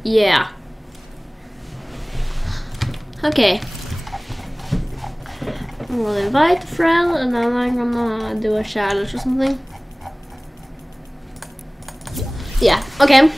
yeah. Okay. We'll invite a friend and then I'm gonna do a challenge or something. Yeah, okay.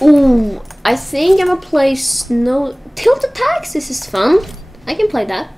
Ooh, I think I'm gonna play Snow Tilt Attacks, this is fun. I can play that.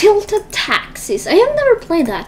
Tilted Taxis. I have never played that.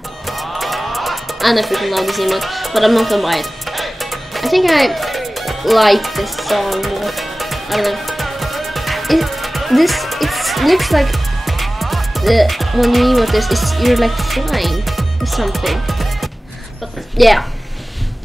And I freaking love this emote, but I'm not gonna buy it. I think I like this song more. I don't know. It, this it looks like the when you emote this, you're like flying or something. But yeah.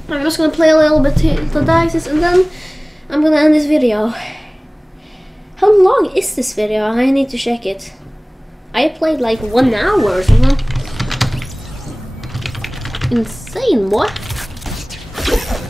I'm just gonna play a little bit to Taxis and then I'm gonna end this video. How long is this video? I need to check it. I played like one hour or something. Insane, what?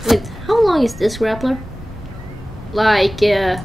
Wait, how long is this grappler? Like, uh...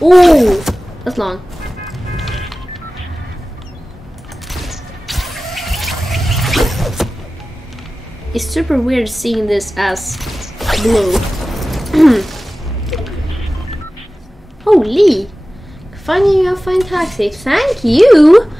Oh! That's long. It's super weird seeing this as blue. Holy! Finding a fine taxi. Thank you!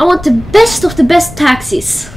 I want the best of the best taxis.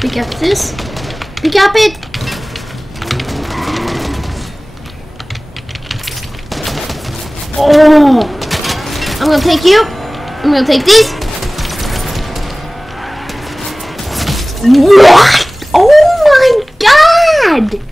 Pick up this. Pick up it! Take you. I'm gonna take these. What? Oh my god!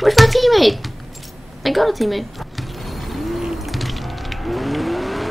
Where's my teammate? I got a teammate.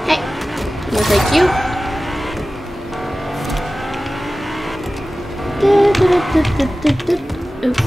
Hey, I'm gonna take you. Oops.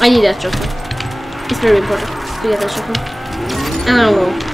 I need that chocolate. It's very important. to get that shotgun. I don't know.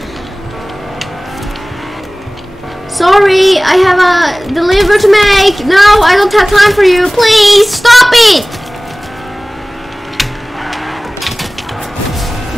Sorry, I have a delivery to make. No, I don't have time for you. Please stop it.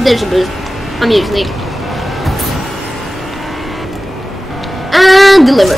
There's a boost. I'm using it. And deliver.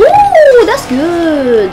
Ooh, that's good.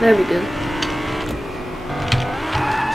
Very good.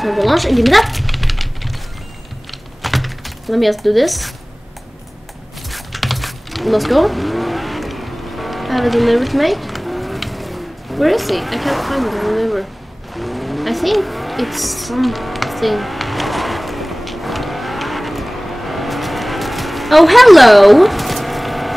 So launch give me that. Let me just do this. Let's go. I have a delivery to make. Where is he? I can't find the delivery. I think it's something. Oh, hello!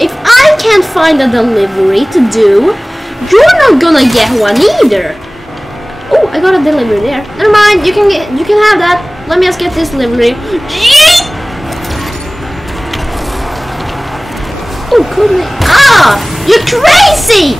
If I can't find a delivery to do, you're not gonna get one either. Oh, I got a delivery there. Never mind, you can get, you can have that. Let me just get this delivery. Couldn't? Ah! You're crazy!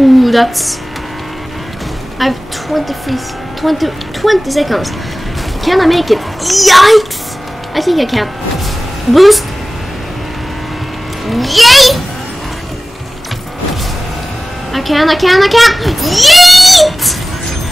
Ooh, that's... I have 23, 20, 20 seconds. Can I make it? Yikes! I think I can. Boost! Yay! I can, I can, I can! Yeet!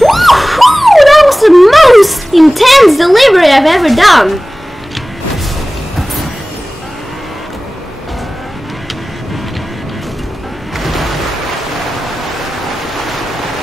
That was the most intense delivery I've ever done!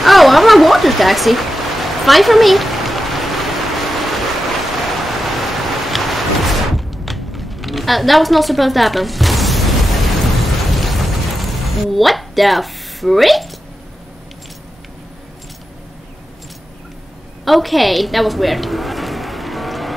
Oh, I'm a water taxi. Fine for me. Uh, that was not supposed to happen. What the frick? Okay, that was weird.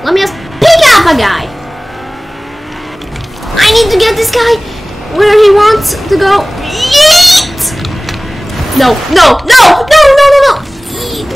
Let me just pick up a guy. I need to get this guy where he wants to go. Yeet! No, no, no, no, no, no, no!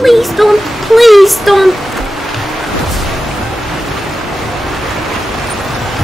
Please don't, please don't.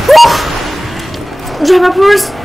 Whew! Drive uppers.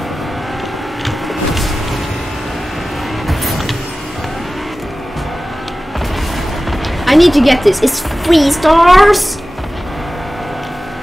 I need to get this. It's three stars.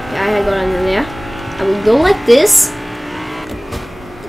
Yeah, I got in there. I will go like this.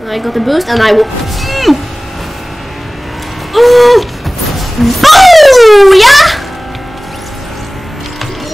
I got the boost, and I will. Mm! Ooh! Boo! Yeah!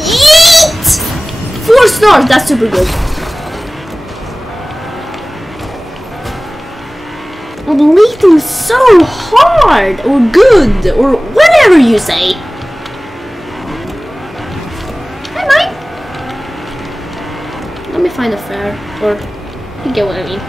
Yeet! Four stars, that's super good. I'm bleeding so hard, or good, or whatever you say. Hi, Mike. Let me find a fair, or you get what I mean.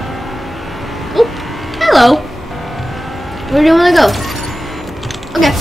Oh, hello. Where do you want to go? Okay.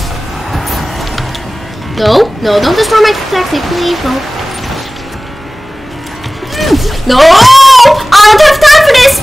No, no, don't destroy my taxi, please, no. Mm, No! I don't have time for this!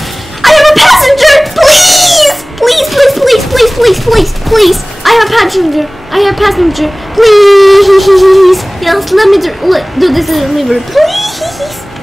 I have a passenger! Please! Please, please, please, please, please, please, please! I have a passenger! I have a passenger! Please! Yes, let me do, let, do this delivery, please!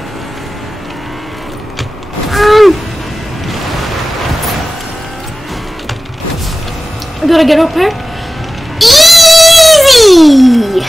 I gotta get up here. Easy!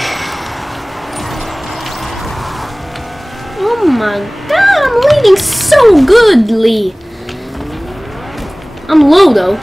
Oh my god, I'm leading so goodly. I'm low though.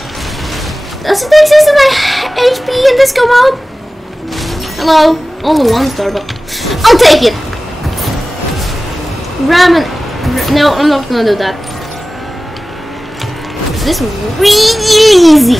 Does it exist in my HP in disco mode? Hello? Only one star, but I'll take it. Ramen. No, I'm not gonna do that. This was really easy.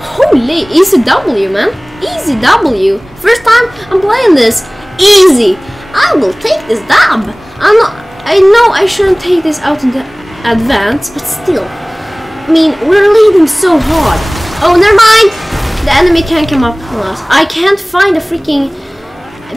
Holy, easy W, man. Easy W. First time I'm playing this. Easy. I will take this dub. I'm not, I know I shouldn't take this out into advance, but still. I mean, we're leading so hard. Oh, never mind. The enemy can't come up on us. I can't find a freaking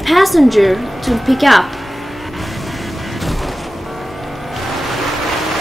passenger to pick up.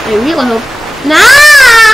I really hope. Nah,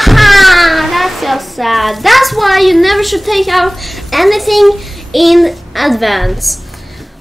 that's so sad. That's why you never should take out anything in advance.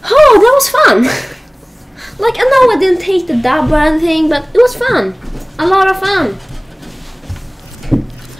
Oh, that was fun! like, I know I didn't take the dub or anything, but it was fun. A lot of fun.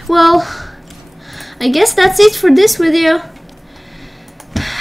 Well, I guess that's it for this video.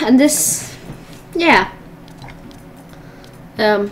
And this, yeah. Um,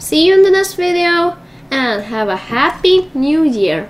see you in the next video and have a happy new year.